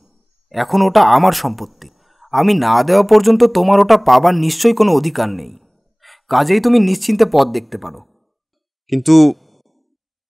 এখন ওটা আমার সম্পত্তি। আমি না দেওয়া পর্যন্ত তোমার ওটা পাবার নিশ্চয়ই কোনো অধিকার নেই। কাজেই তুমি নিশ্চিন্তে পথ দেখতে পারো। কিন্তু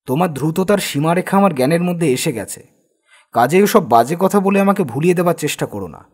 তোমার দ্রুততার সীমারেখা আমার জ্ঞানের মধ্যে এসে গেছে। কাজেই ওসব বাজে কথা বলে আমাকে ভুলিয়ে দেবার চেষ্টা করো না।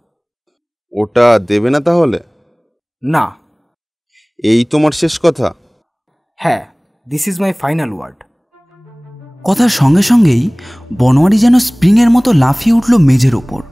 ওটা দেবে না তাহলে? না। এই তোমার শেষ কথা? হ্যাঁ this is my final word কথার সঙ্গে সঙ্গেই বনোয়ারি যেন স্প্রিংয়ের মতো লাফিয়ে উঠল মেঝের ওপর।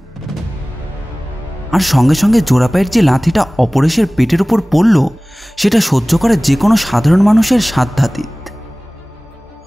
আর সঙ্গে সঙ্গে জোড়াপায়ের যে লাথিটা অপরেশের পেটের উপর পড়ল সেটা সহ্য করা যে কোনো সাধারণ মানুষের সাধ্যাতীত।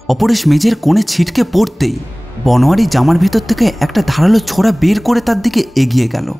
অপরেশ মেজের কোণে ছিটকে পড়তেই বনোয়ারি জামার ভেতর থেকে একটা ধারালো ছোড়া বের করে তার দিকে এগিয়ে গেল।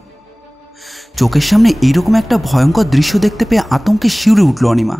চোখের সামনে এইরকম একটা ভয়ঙ্কর দৃশ্য দেখতে পেয়ে আতঙ্কে শিউরে উঠল অনিমা।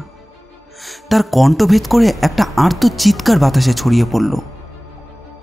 তার কণ্ঠ ভেদ করে একটা আর্ত চিৎকার বাতাসে ছড়িয়ে পড়ল।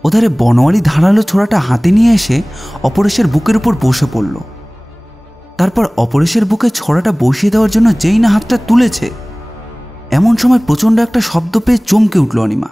ওধারে বনোয়ারি ধারালো ছোড়াটা হাতে নিয়ে এসে অপরেশের বুকের উপর বসে পড়ল। তারপর অপরেশের বুকে ছড়াটা বসিয়ে দেওয়ার জন্য যেই না হাতটা তুলেছে, এমন সময় প্রচণ্ড একটা শব্দ পেয়ে চমকে উঠল অনিমা।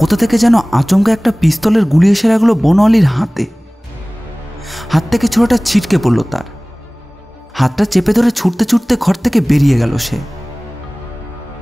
কোথা থেকে যেন আচমকা একটা পিস্তলের গুলি এসে লাগল বনওয়ালির হাতে। হাত থেকে ছোড়াটা ছিটকে পড়ল তার। হাতটা চেপে ধরে ছুটতে ছুটতে ঘর থেকে বেরিয়ে গেল সে।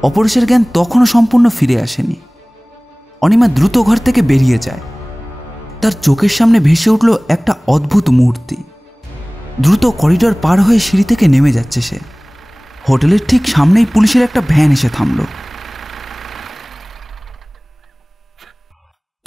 অপরেশের জ্ঞান তখনও সম্পূর্ণ ফিরে আসেনি। অনিমা দ্রুত ঘর থেকে বেরিয়ে যায়। তার চোখের সামনে ভেসে উঠল একটা অদ্ভুত মূর্তি। দ্রুত করিডর পার হয়ে সিঁড়ি থেকে নেমে যাচ্ছে সে। হোটেলের ঠিক সামনেই পুলিশের একটা ভ্যান এসে থামল।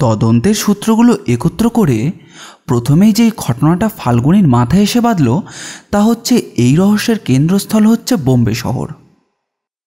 তদন্তের সূত্রগুলো একত্র করে প্রথমেই যেই ঘটনাটা ফাল্গুনির মাথায় এসে বাঁধল, তা হচ্ছে এই রহস্যের কেন্দ্রস্থল হচ্ছে বোম্বে শহর।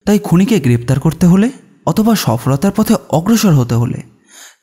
তাই খুনিকে গ্রেপ্তার করতে হলে অথবা সফলতার পথে অগ্রসর হতে হলে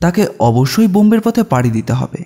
তাকে অবশ্যই বোম্বের পথে পাড়ি দিতে হবে।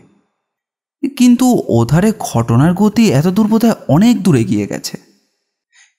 কিন্তু ওধারে ঘটনার গতি এত দূর বোধহয় অনেক দূর এগিয়ে গেছে।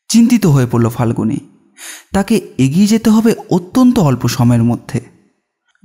চিন্তিত হয়ে পড়ল ফাল্গুনি। তাকে এগিয়ে যেতে হবে অত্যন্ত অল্প সময়ের মধ্যে।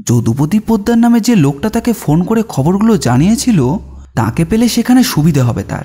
যদুপতি পোদ্দার নামে যে লোকটা তাকে ফোন করে খবরগুলো জানিয়েছিল, তাকে পেলে সেখানে সুবিধে হবে তার।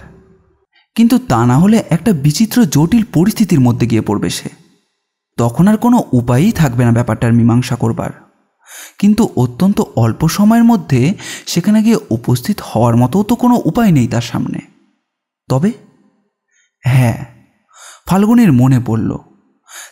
কিন্তু তা না হলে একটা বিচিত্র জটিল পরিস্থিতির মধ্যে গিয়ে পড়বে সে। তখন আর কোনো উপায়ই থাকবে না ব্যাপারটার মীমাংসা করবার। কিন্তু অত্যন্ত অল্প সময়ের মধ্যে সেখানে গিয়ে উপস্থিত হওয়ার মতো তো কোনো উপায় নেই তার সামনে। তবে? হ্যাঁ ফাল্গুনির মনে পড়ল।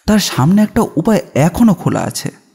তার সামনে একটা উপায় এখনও খোলা আছে।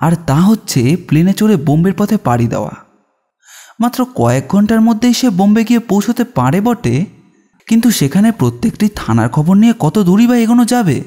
আর তা হচ্ছে প্লেনে চড়ে বোম্বের পথে পাড়ি দেওয়া। মাত্র কয়েক ঘণ্টার মধ্যেই সে বোম্বে গিয়ে পৌঁছতে পারে বটে কিন্তু সেখানে প্রত্যেকটি থানার খবর নিয়ে কত দূরই বা এগোনো যাবে?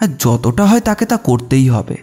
আর যতটা হয় তাকে তা করতেই হবে।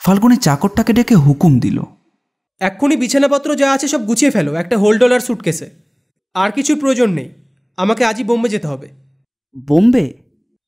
ফাল্গুনি চাকরটাকে ডেকে হুকুম দিল। এক্ষুনি বিছানাপত্র যা আছে সব গুছিয়ে ফেলো একটা হোল্ডোলার সুটকেসে। আর কিছুর প্রয়োজন নেই আমাকে আজই বোম্বে যেতে হবে। বোম্বে?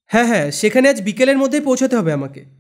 হ্যাঁ হ্যাঁ সেখানে আজ বিকেলের মধ্যেই পৌঁছতে হবে আমাকে।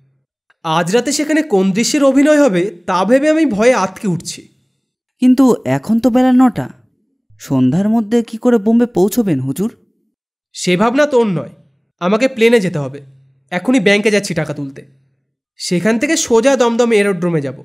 আজ রাতে সেখানে কোন দৃশ্যের অভিনয় হবে তা ভেবে আমি ভয়ে আটকে উঠছি। কিন্তু এখন তো বেলা নটা। সন্ধ্যার মধ্যে কি করে বোম্বে পৌঁছবেন হুজুর? সে ভাবনা তোর নয়। আমাকে প্লেনে যেতে হবে। এখনই ব্যাংকে যাচ্ছি টাকা তুলতে। সেখান থেকে সোজা দমদম এরোড্রোমে যাব।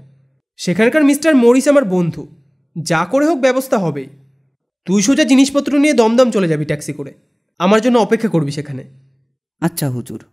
সেখানকার মিস্টার মরিস আমার বন্ধু। যা করে হোক ব্যবস্থা হবেই। তুই সোজা জিনিসপত্র নিয়ে দমদম চলে যাবি ট্যাক্সি করে। আমার জন্য অপেক্ষা করবি সেখানে। আচ্ছা হুজুর।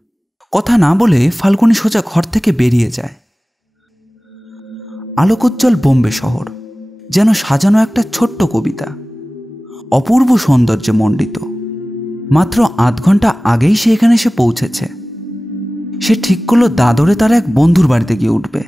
কথা না বলে ফাল্গুনি সোজা ঘর থেকে বেরিয়ে যায়। আলোকোজ্জ্বল বোম্বে শহর, যেন সাজানো একটা ছোট্ট কবিতা। অপূর্ব সৌন্দর্যে মণ্ডিত। মাত্র আধ ঘণ্টা আগেই সে এখানে এসে পৌঁছেছে। সে ঠিক করল দাদরে তার এক বন্ধুর বাড়িতে গিয়ে উঠবে।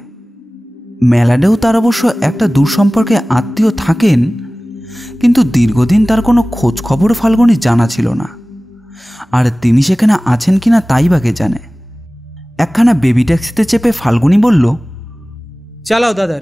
মেলাডেও তার অবশ্য একটা দূর সম্পর্কে আত্মীয় থাকেন, কিন্তু দীর্ঘদিন তার কোনো খোঁজ খবর ফাল্গুনি জানা ছিল না। আর তিনি সেখানে আছেন কিনা তাই বাকে জানে? একখানা বেবি ট্যাক্সিতে চেপে ফাল্গুনি বলল চালাও দাদার।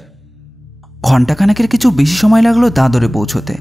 ঘণ্টাখানেকের কিছু বেশি সময় লাগল দাদরে পৌঁছতে।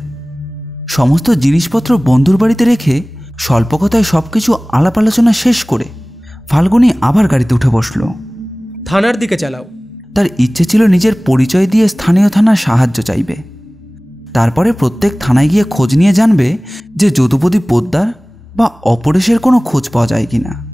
সমস্ত জিনিসপত্র বন্ধুর বাড়িতে রেখে স্বল্প কথায় সব কিছু আলাপ আলোচনা শেষ করে ফাল্গুনি আবার গাড়িতে উঠে বসল। থানার দিকে চালাও। তার ইচ্ছে ছিল নিজের পরিচয় দিয়ে স্থানীয় থানার সাহায্য চাইবে। তারপরে প্রত্যেক থানায় গিয়ে খোঁজ নিয়ে জানবে যে যদুপতি পোদ্দার বা অপরেশের কোনো খোঁজ পাওয়া যায় কিনা।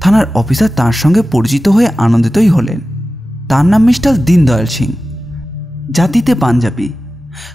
থানার অফিসার তার সঙ্গে পরিচিত হয়ে আনন্দিতই হলেন। তার নাম মিস্টার দীনদয়াল সিং, জাতিতে পাঞ্জাবি,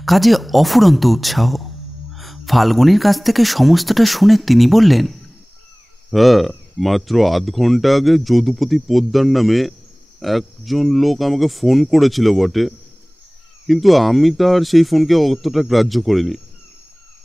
কাজে অফুরন্ত উৎসাহ। ফাল্গুনির কাছ থেকে সমস্তটা শুনে তিনি বললেন হ্যাঁ মাত্র আধ ঘণ্টা আগে যদুপতি পোদ্দার নামে একজন লোক আমাকে ফোন করেছিল বটে। কিন্তু আমি তার সেই ফোনকে অতটা গ্রাহ্য করিনি।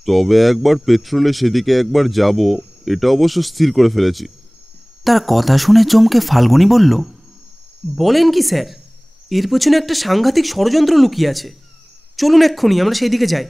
তবে একবার পেট্রোলে সেদিকে একবার যাব, এটা অবশ্য স্থির করে ফেলেছি। তার কথা শুনে চমকে ফাল্গুনি বলল বলেন কি স্যার এর পেছনে একটা সাংঘাতিক ষড়যন্ত্র লুকিয়ে আছে। চলুন এক্ষুনি আমরা সেই দিকে যাই।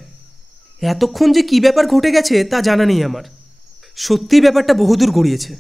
এতক্ষণ যে কি ব্যাপার ঘটে গেছে তা জানা নেই আমার। সত্যি ব্যাপারটা বহুদূর গড়িয়েছে।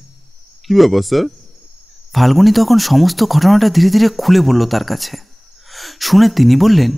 কি ব্যাপার স্যার? ফাল্গুনি তখন সমস্ত ঘটনাটা ধীরে ধীরে খুলে বলল তার কাছে। শুনে তিনি বললেন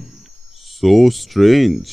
সো স্ট্রেঞ্জ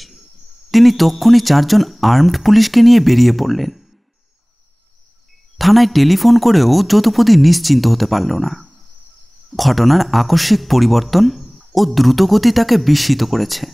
তিনি তক্ষুনি চারজন আর্মড পুলিশকে নিয়ে বেরিয়ে পড়লেন। থানায় টেলিফোন করেও যতুপতি নিশ্চিন্ত হতে পারল না। ঘটনার আকস্মিক পরিবর্তন ও দ্রুতগতি তাকে বিস্মিত করেছে।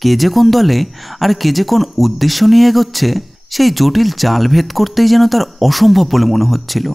কে যে কোন দলে আর কে যে কোন উদ্দেশ্য নিয়ে এগোচ্ছে, সেই জটিল জাল ভেদ করতেই যেন তার অসম্ভব বলে মনে হচ্ছিল।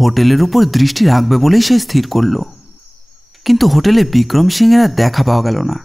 হোটেলের উপর দৃষ্টি রাখবে বলেই সে স্থির করল। কিন্তু হোটেলে বিক্রম সিংয়েরা দেখা পাওয়া গেল না।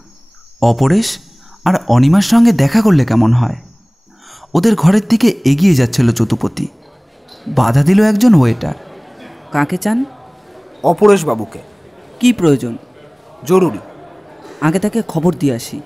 অপরেশ আর অনিমার সঙ্গে দেখা করলে কেমন হয়? ওদের ঘরের দিকে এগিয়ে যাচ্ছিল চতুপতি বাধা দিল একজন ওয়েটার কাকে চান? অপরেশ বাবুকে। কি প্রয়োজন? জরুরি। আগে তাকে খবর দিয়ে আসি।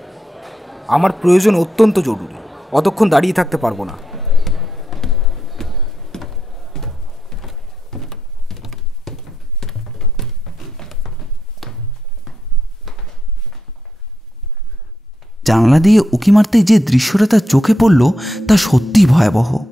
আমার প্রয়োজন অত্যন্ত জরুরি। অতক্ষণ দাঁড়িয়ে থাকতে পারব না। জানলা দিয়ে উকি মারতে যে দৃশ্যটা তার চোখে পড়ল তা সত্যিই ভয়াবহ।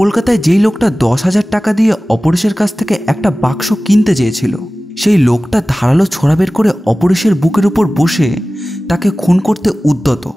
কলকাতায় যেই লোকটা দশ হাজার টাকা দিয়ে অপরেশের কাছ থেকে একটা বাক্স কিনতে চেয়েছিল, সেই লোকটা ধারালো ছোড়া বের করে অপরেশের বুকের উপর বসে তাকে খুন করতে উদ্যত।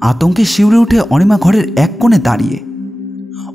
আতঙ্কে শিউরে উঠে অনিমা ঘরের এক কোণে দাঁড়িয়ে।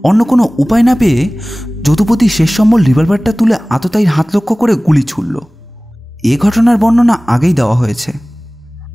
অন্য কোনো উপায় না পেয়ে যদুপতি শেষ সম্বল রিভলভারটা তুলে আততায়ীর হাত লক্ষ্য করে গুলি ছুড়ল। এ ঘটনার বর্ণনা আগেই দেওয়া হয়েছে।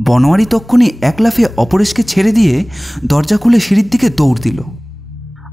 বনোয়ারি তক্ষুনি এক লাফে অপরেশকে ছেড়ে দিয়ে দরজা খুলে সিঁড়ির দিকে দৌড় দিল।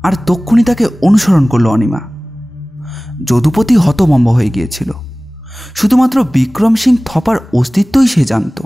আর তক্ষুনি তাকে অনুসরণ করল অনিমা। যদুপতি হতমম্ব হয়ে গিয়েছিল। শুধুমাত্র বিক্রম সিং থপার অস্তিত্বই সে জানত।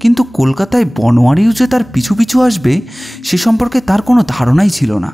কিন্তু কলকাতায় বনোয়ারিও যে তার পিছু পিছু আসবে, সে সম্পর্কে তার কোনো ধারণাই ছিল না।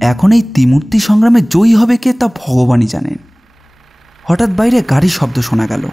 এখন এই ত্রিমূর্তি সংগ্রামে জয়ী হবে কে তা ভগবানই জানেন। হঠাৎ বাইরে গাড়ির শব্দ শোনা গেল।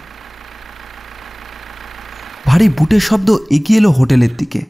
ভারী বুটের শব্দ এগিয়ে এলো হোটেলের দিকে।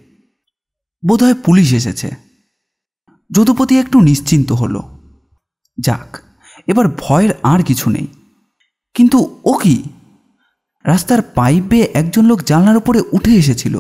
বোধহয় পুলিশ এসেছে। যদুপতি একটু নিশ্চিন্ত হলো। যাক, এবার ভয়ের আর কিছু নেই। কিন্তু ও কি? রাস্তার পাইপ বেয়ে একজন লোক জানলার উপরে উঠে এসেছিল।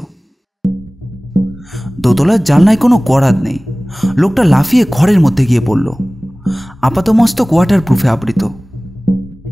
দোতলার জানলায় কোনো গড়াদ নেই। লোকটা লাফিয়ে ঘরের মধ্যে গিয়ে পড়ল। আপাতমস্তক ওয়াটার প্রুফে আবৃত।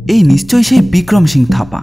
এই নিশ্চয়ই সেই বিক্রম সিং থাপা।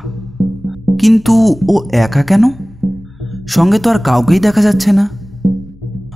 কিন্তু ও একা কেন? সঙ্গে তো আর কাউকেই দেখা যাচ্ছে না।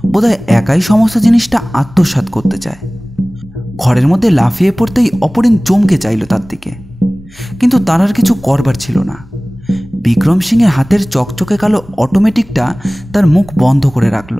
বোধহয় একাই সমস্ত জিনিসটা আত্মসাৎ করতে চায়। ঘরের মধ্যে লাফিয়ে পড়তেই অপরিণ চমকে চাইল তার দিকে। কিন্তু তার আর কিছু করবার ছিল না। বিক্রম সিংয়ের হাতের চকচকে কালো অটোমেটিকটা তার মুখ বন্ধ করে রাখল।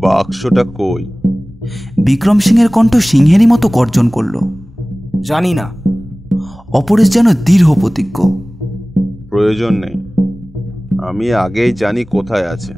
বাক্সটা কই? বিক্রম সিংয়ের কণ্ঠ সিংহেরই মতো গর্জন করল। জানি না। অপরেশ যেন দৃঢ় প্রতিজ্ঞ। প্রয়োজন নেই। আমি আগেই জানি কোথায় আছে।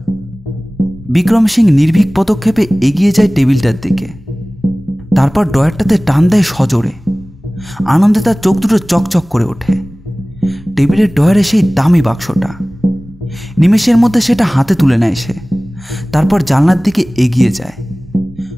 বিক্রম সিং নির্ভীক পদক্ষেপে এগিয়ে যায় টেবিলটার দিকে। তারপর ডয়ারটাতে টান দেয় সজোরে। আনন্দে তার চোখ দুটো চকচক করে ওঠে। টেবিলের ডয়ারে সেই দামি বাক্সটা। নিমেষের মধ্যে সেটা হাতে তুলে নেয় সে। তারপর জানলার দিকে এগিয়ে যায়।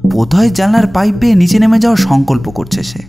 বোধহয় জানলার পাইপ বেয়ে নিচে নেমে যাওয়ার সংকল্প করছে সে।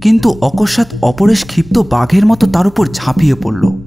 কিন্তু অকস্মাৎ অপরেশ ক্ষিপ্ত বাঘের মতো তার উপর ঝাঁপিয়ে পড়ল।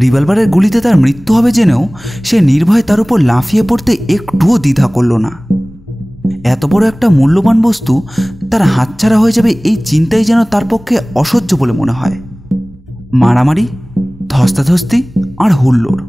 রিভলভারের গুলিতে তার মৃত্যু হবে জেনেও সে নির্ভয়ে তার উপর লাফিয়ে পড়তে একটুও দ্বিধা করল না। এত বড় একটা মূল্যবান বস্তু তার হাতছাড়া হয়ে যাবে এই চিন্তাই যেন তার পক্ষে অসহ্য বলে মনে হয়। মারামারি, ধস্তাধস্তি আর হুল্লোড়।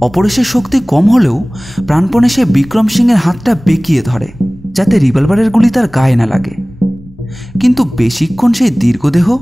অপরেশের শক্তি কম হলেও প্রাণপণে সে বিক্রম সিংয়ের হাতটা বেঁকিয়ে ধরে, যাতে রিভলভারের গুলি তার গায়ে না লাগে। কিন্তু বেশিক্ষণ সেই দীর্ঘদেহ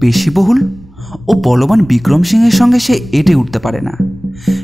পেশিবহুল ও বলবান বিক্রম সিংয়ের সঙ্গে সে এটে উঠতে পারে না।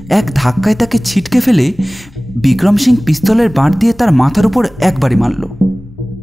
এক ধাক্কায় তাকে ছিটকে ফেলে বিক্রম সিং পিস্তলের বাঁট দিয়ে তার মাথার উপর একবারই মারল।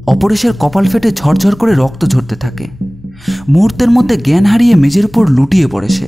অপরেশের কপাল ফেটে ঝরঝর করে রক্ত ঝরতে থাকে। মুহূর্তের মধ্যে জ্ঞান হারিয়ে মেঝের উপর লুটিয়ে পড়ে সে।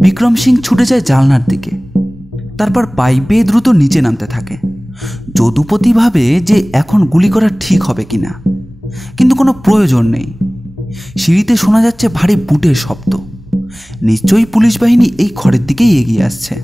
বিক্রম সিং ছুটে যায় জালনার দিকে। তারপর পাইপ বেয়ে দ্রুত নিচে নামতে থাকে। যদুপতি ভাবে যে এখন গুলি করা ঠিক হবে কিনা। কিন্তু কোনো প্রয়োজন নেই। সিঁড়িতে শোনা যাচ্ছে ভারী বুটের শব্দ। নিশ্চয়ই পুলিশ বাহিনী এই ঘরের দিকেই এগিয়ে আসছে।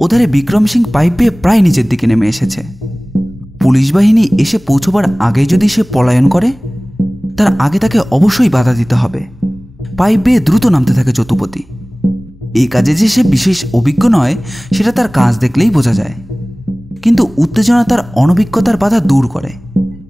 ওধারে বিক্রম সিং পাইপ বেয়ে প্রায় নিচের দিকে নেমে এসেছে। পুলিশ বাহিনী এসে পৌঁছবার আগে যদি সে পলায়ন করে, তার আগে তাকে অবশ্যই বাধা দিতে হবে। পাইপ বেয়ে দ্রুত নামতে থাকে যতুপতি। এই কাজে যে সে বিশেষ অভিজ্ঞ নয়, সেটা তার কাজ দেখলেই বোঝা যায়। কিন্তু উত্তেজনা তার অনভিজ্ঞতার বাধা দূর করে।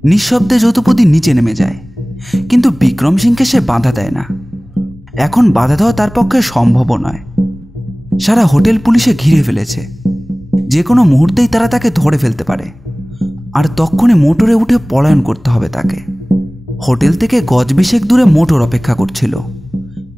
নিঃশব্দে যতুপতি নিচে নেমে যায়। কিন্তু বিক্রম সিংকে সে বাধা দেয় না। এখন বাধা দেওয়া তার পক্ষে সম্ভব নয়। সারা হোটেল পুলিশে ঘিরে ফেলেছে। যে কোনো মুহূর্তেই তারা তাকে ধরে ফেলতে পারে। আর তক্ষণে মোটরে উঠে পলায়ন করতে হবে তাকে। হোটেল থেকে গজবিশেক দূরে মোটর অপেক্ষা করছিল।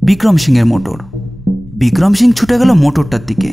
বিক্রম সিংয়ের মোটর। বিক্রম সিং ছুটে গেল মোটরটার দিকে।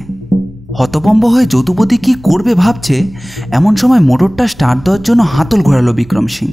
হতবম্ব হয়ে যদুপতি কি করবে ভাবছে, এমন সময় মোটরটা স্টার্ট দেওয়ার জন্য হাতল ঘোরালো বিক্রম সিং।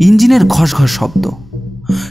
ইঞ্জিনের ঘস ঘস শব্দ।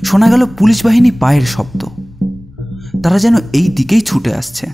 শোনা গেল পুলিশ বাহিনী পায়ের শব্দ। তারা যেন এই দিকেই ছুটে আসছে।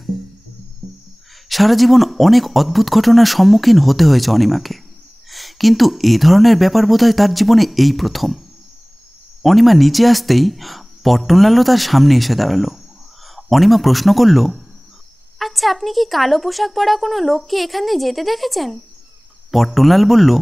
সারা জীবন অনেক অদ্ভুত ঘটনার সম্মুখীন হতে হয়েছে অনিমাকে। কিন্তু এই ধরনের ব্যাপার বোধহয় তার জীবনে এই প্রথম। অনিমা নিচে আসতেই পট্টনলালও তার সামনে এসে দাঁড়াল। অনিমা প্রশ্ন করল আচ্ছা আপনি কি কালো পোশাক পরা কোনো লোককে এখানে যেতে দেখেছেন? পট্টনলাল বলল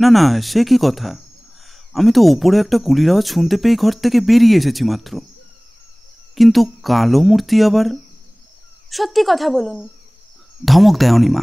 না না সে কি কথা? আমি তো ওপরে একটা গুলির আওয়াজ শুনতে পেয়ে ঘর থেকে বেরিয়ে এসেছি মাত্র। কিন্তু কালো মূর্তি আবার? সত্যি কথা বলুন। ধমক দেয় অনিমা।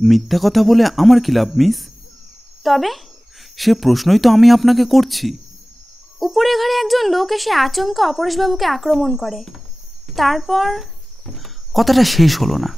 মিথ্যা কথা বলে আমার কি লাভ মিস? তবে? সে প্রশ্নই তো আমি আপনাকে করছি। উপরে ঘরে একজন লোক এসে আচমকা অপরেশবাবুকে আক্রমণ করে। তারপর? কথাটা শেষ হলো না।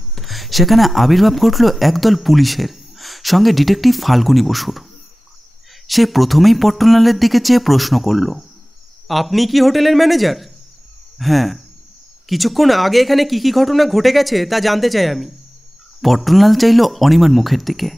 সেখানে আবির্ভাব ঘটল একদল পুলিশের সঙ্গে ডিটেকটিভ ফাল্গুনি বসুর। সে প্রথমেই পট্টনলালের দিকে চেয়ে প্রশ্ন করল। আপনি কি হোটেলের ম্যানেজার? হ্যাঁ। কিছুক্ষণ আগে এখানে কি কি ঘটনা ঘটে গেছে তা জানতে চাই আমি। পট্টনলাল চাইল অনিমার মুখের দিকে।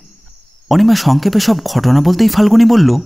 অনিমা সংক্ষেপে সব ঘটনা বলতেই ফাল্গুনি বলল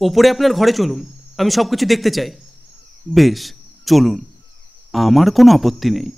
ওপরে আপনার ঘরে চলুন আমি সব কিছু দেখতে চাই। বেশ চলুন। আমার কোনো আপত্তি নেই।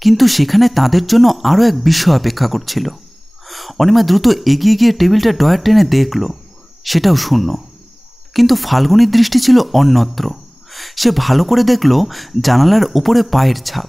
কিন্তু সেখানে তাদের জন্য আরও এক বিষয় অপেক্ষা করছিল। অনিমা দ্রুত এগিয়ে গিয়ে টেবিলটা ডয়ার টেনে দেখল। সেটাও শূন্য। কিন্তু ফাল্গুনির দৃষ্টি ছিল অন্যত্র। সে ভালো করে দেখল জানালার উপরে পায়ের ছাপ।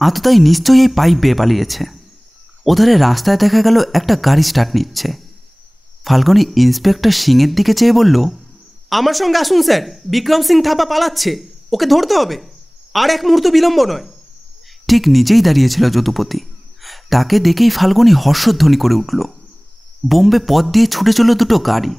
আততাই নিশ্চয়ই এই পাইপ বেয়ে পালিয়েছে। ওধারে রাস্তায় দেখা গেল একটা গাড়ি স্টার্ট নিচ্ছে। ফাল্গুনি ইন্সপেক্টর সিংয়ের দিকে চেয়ে বলল আমার সঙ্গে আসুন স্যার বিক্রম সিং থাপা পালাচ্ছে ওকে ধরতে হবে। আর এক মুহূর্ত বিলম্ব নয়। ঠিক নিজেই দাঁড়িয়েছিল যদুপতি। তাকে দেখেই ফাল্গুনি হর্ষধ্বনি করে উঠল। বোম্বে পথ দিয়ে ছুটে চলল দুটো গাড়ি।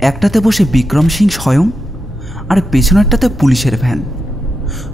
একটাতে বসে বিক্রম সিং স্বয়ং আর পেছনেরটাতে পুলিশের ভ্যান।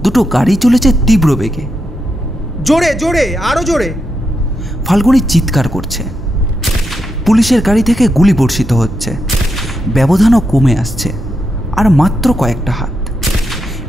দুটো গাড়ি চলেছে তীব্র বেগে। জোরে জোরে আরও জোরে। ফাল্গুনি চিৎকার করছে। পুলিশের গাড়ি থেকে গুলি বর্ষিত হচ্ছে। ব্যবধানও কমে আসছে আর মাত্র কয়েকটা হাত।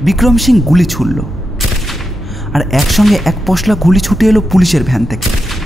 বিক্রম সিং গুলি ছুড়ল। আর একসঙ্গে এক পশলা গুলি ছুটে এলো পুলিশের ভ্যান থেকে।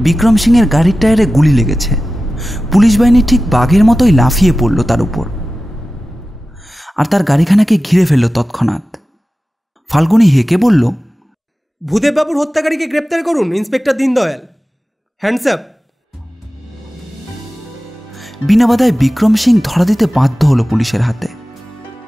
বিক্রম সিংয়ের গাড়ির টায়ারে গুলি লেগেছে। পুলিশ বাহিনী ঠিক বাঘের মতোই লাফিয়ে পড়ল তার উপর। আর তার গাড়িখানাকে ঘিরে ফেলল তৎক্ষণাৎ। ফাল্গুনি হেঁকে বলল ভূদেববাবুর হত্যাকারীকে গ্রেপ্তার করুন ইন্সপেক্টর দীনদয়াল। হ্যান্ডসাপ বিনা বাধায় বিক্রম সিং ধরা দিতে বাধ্য হলো পুলিশের হাতে।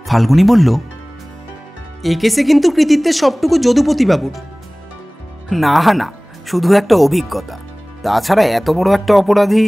ফাল্গুনি বলল এ কেসে কিন্তু কৃতিত্বের সবটুকু যদুপতিবাবুর। না না শুধু একটা অভিজ্ঞতা। তাছাড়া এত বড় একটা অপরাধী?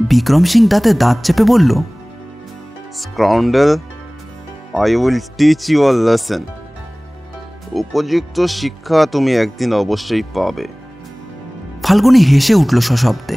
বিক্রম সিং দাঁতে দাঁত চেপে বলল scoundrel I will teach you a lesson উপযুক্ত শিক্ষা তুমি একদিন অবশ্যই পাবে. ফাল্গুনি হেসে উঠল সশব্দে।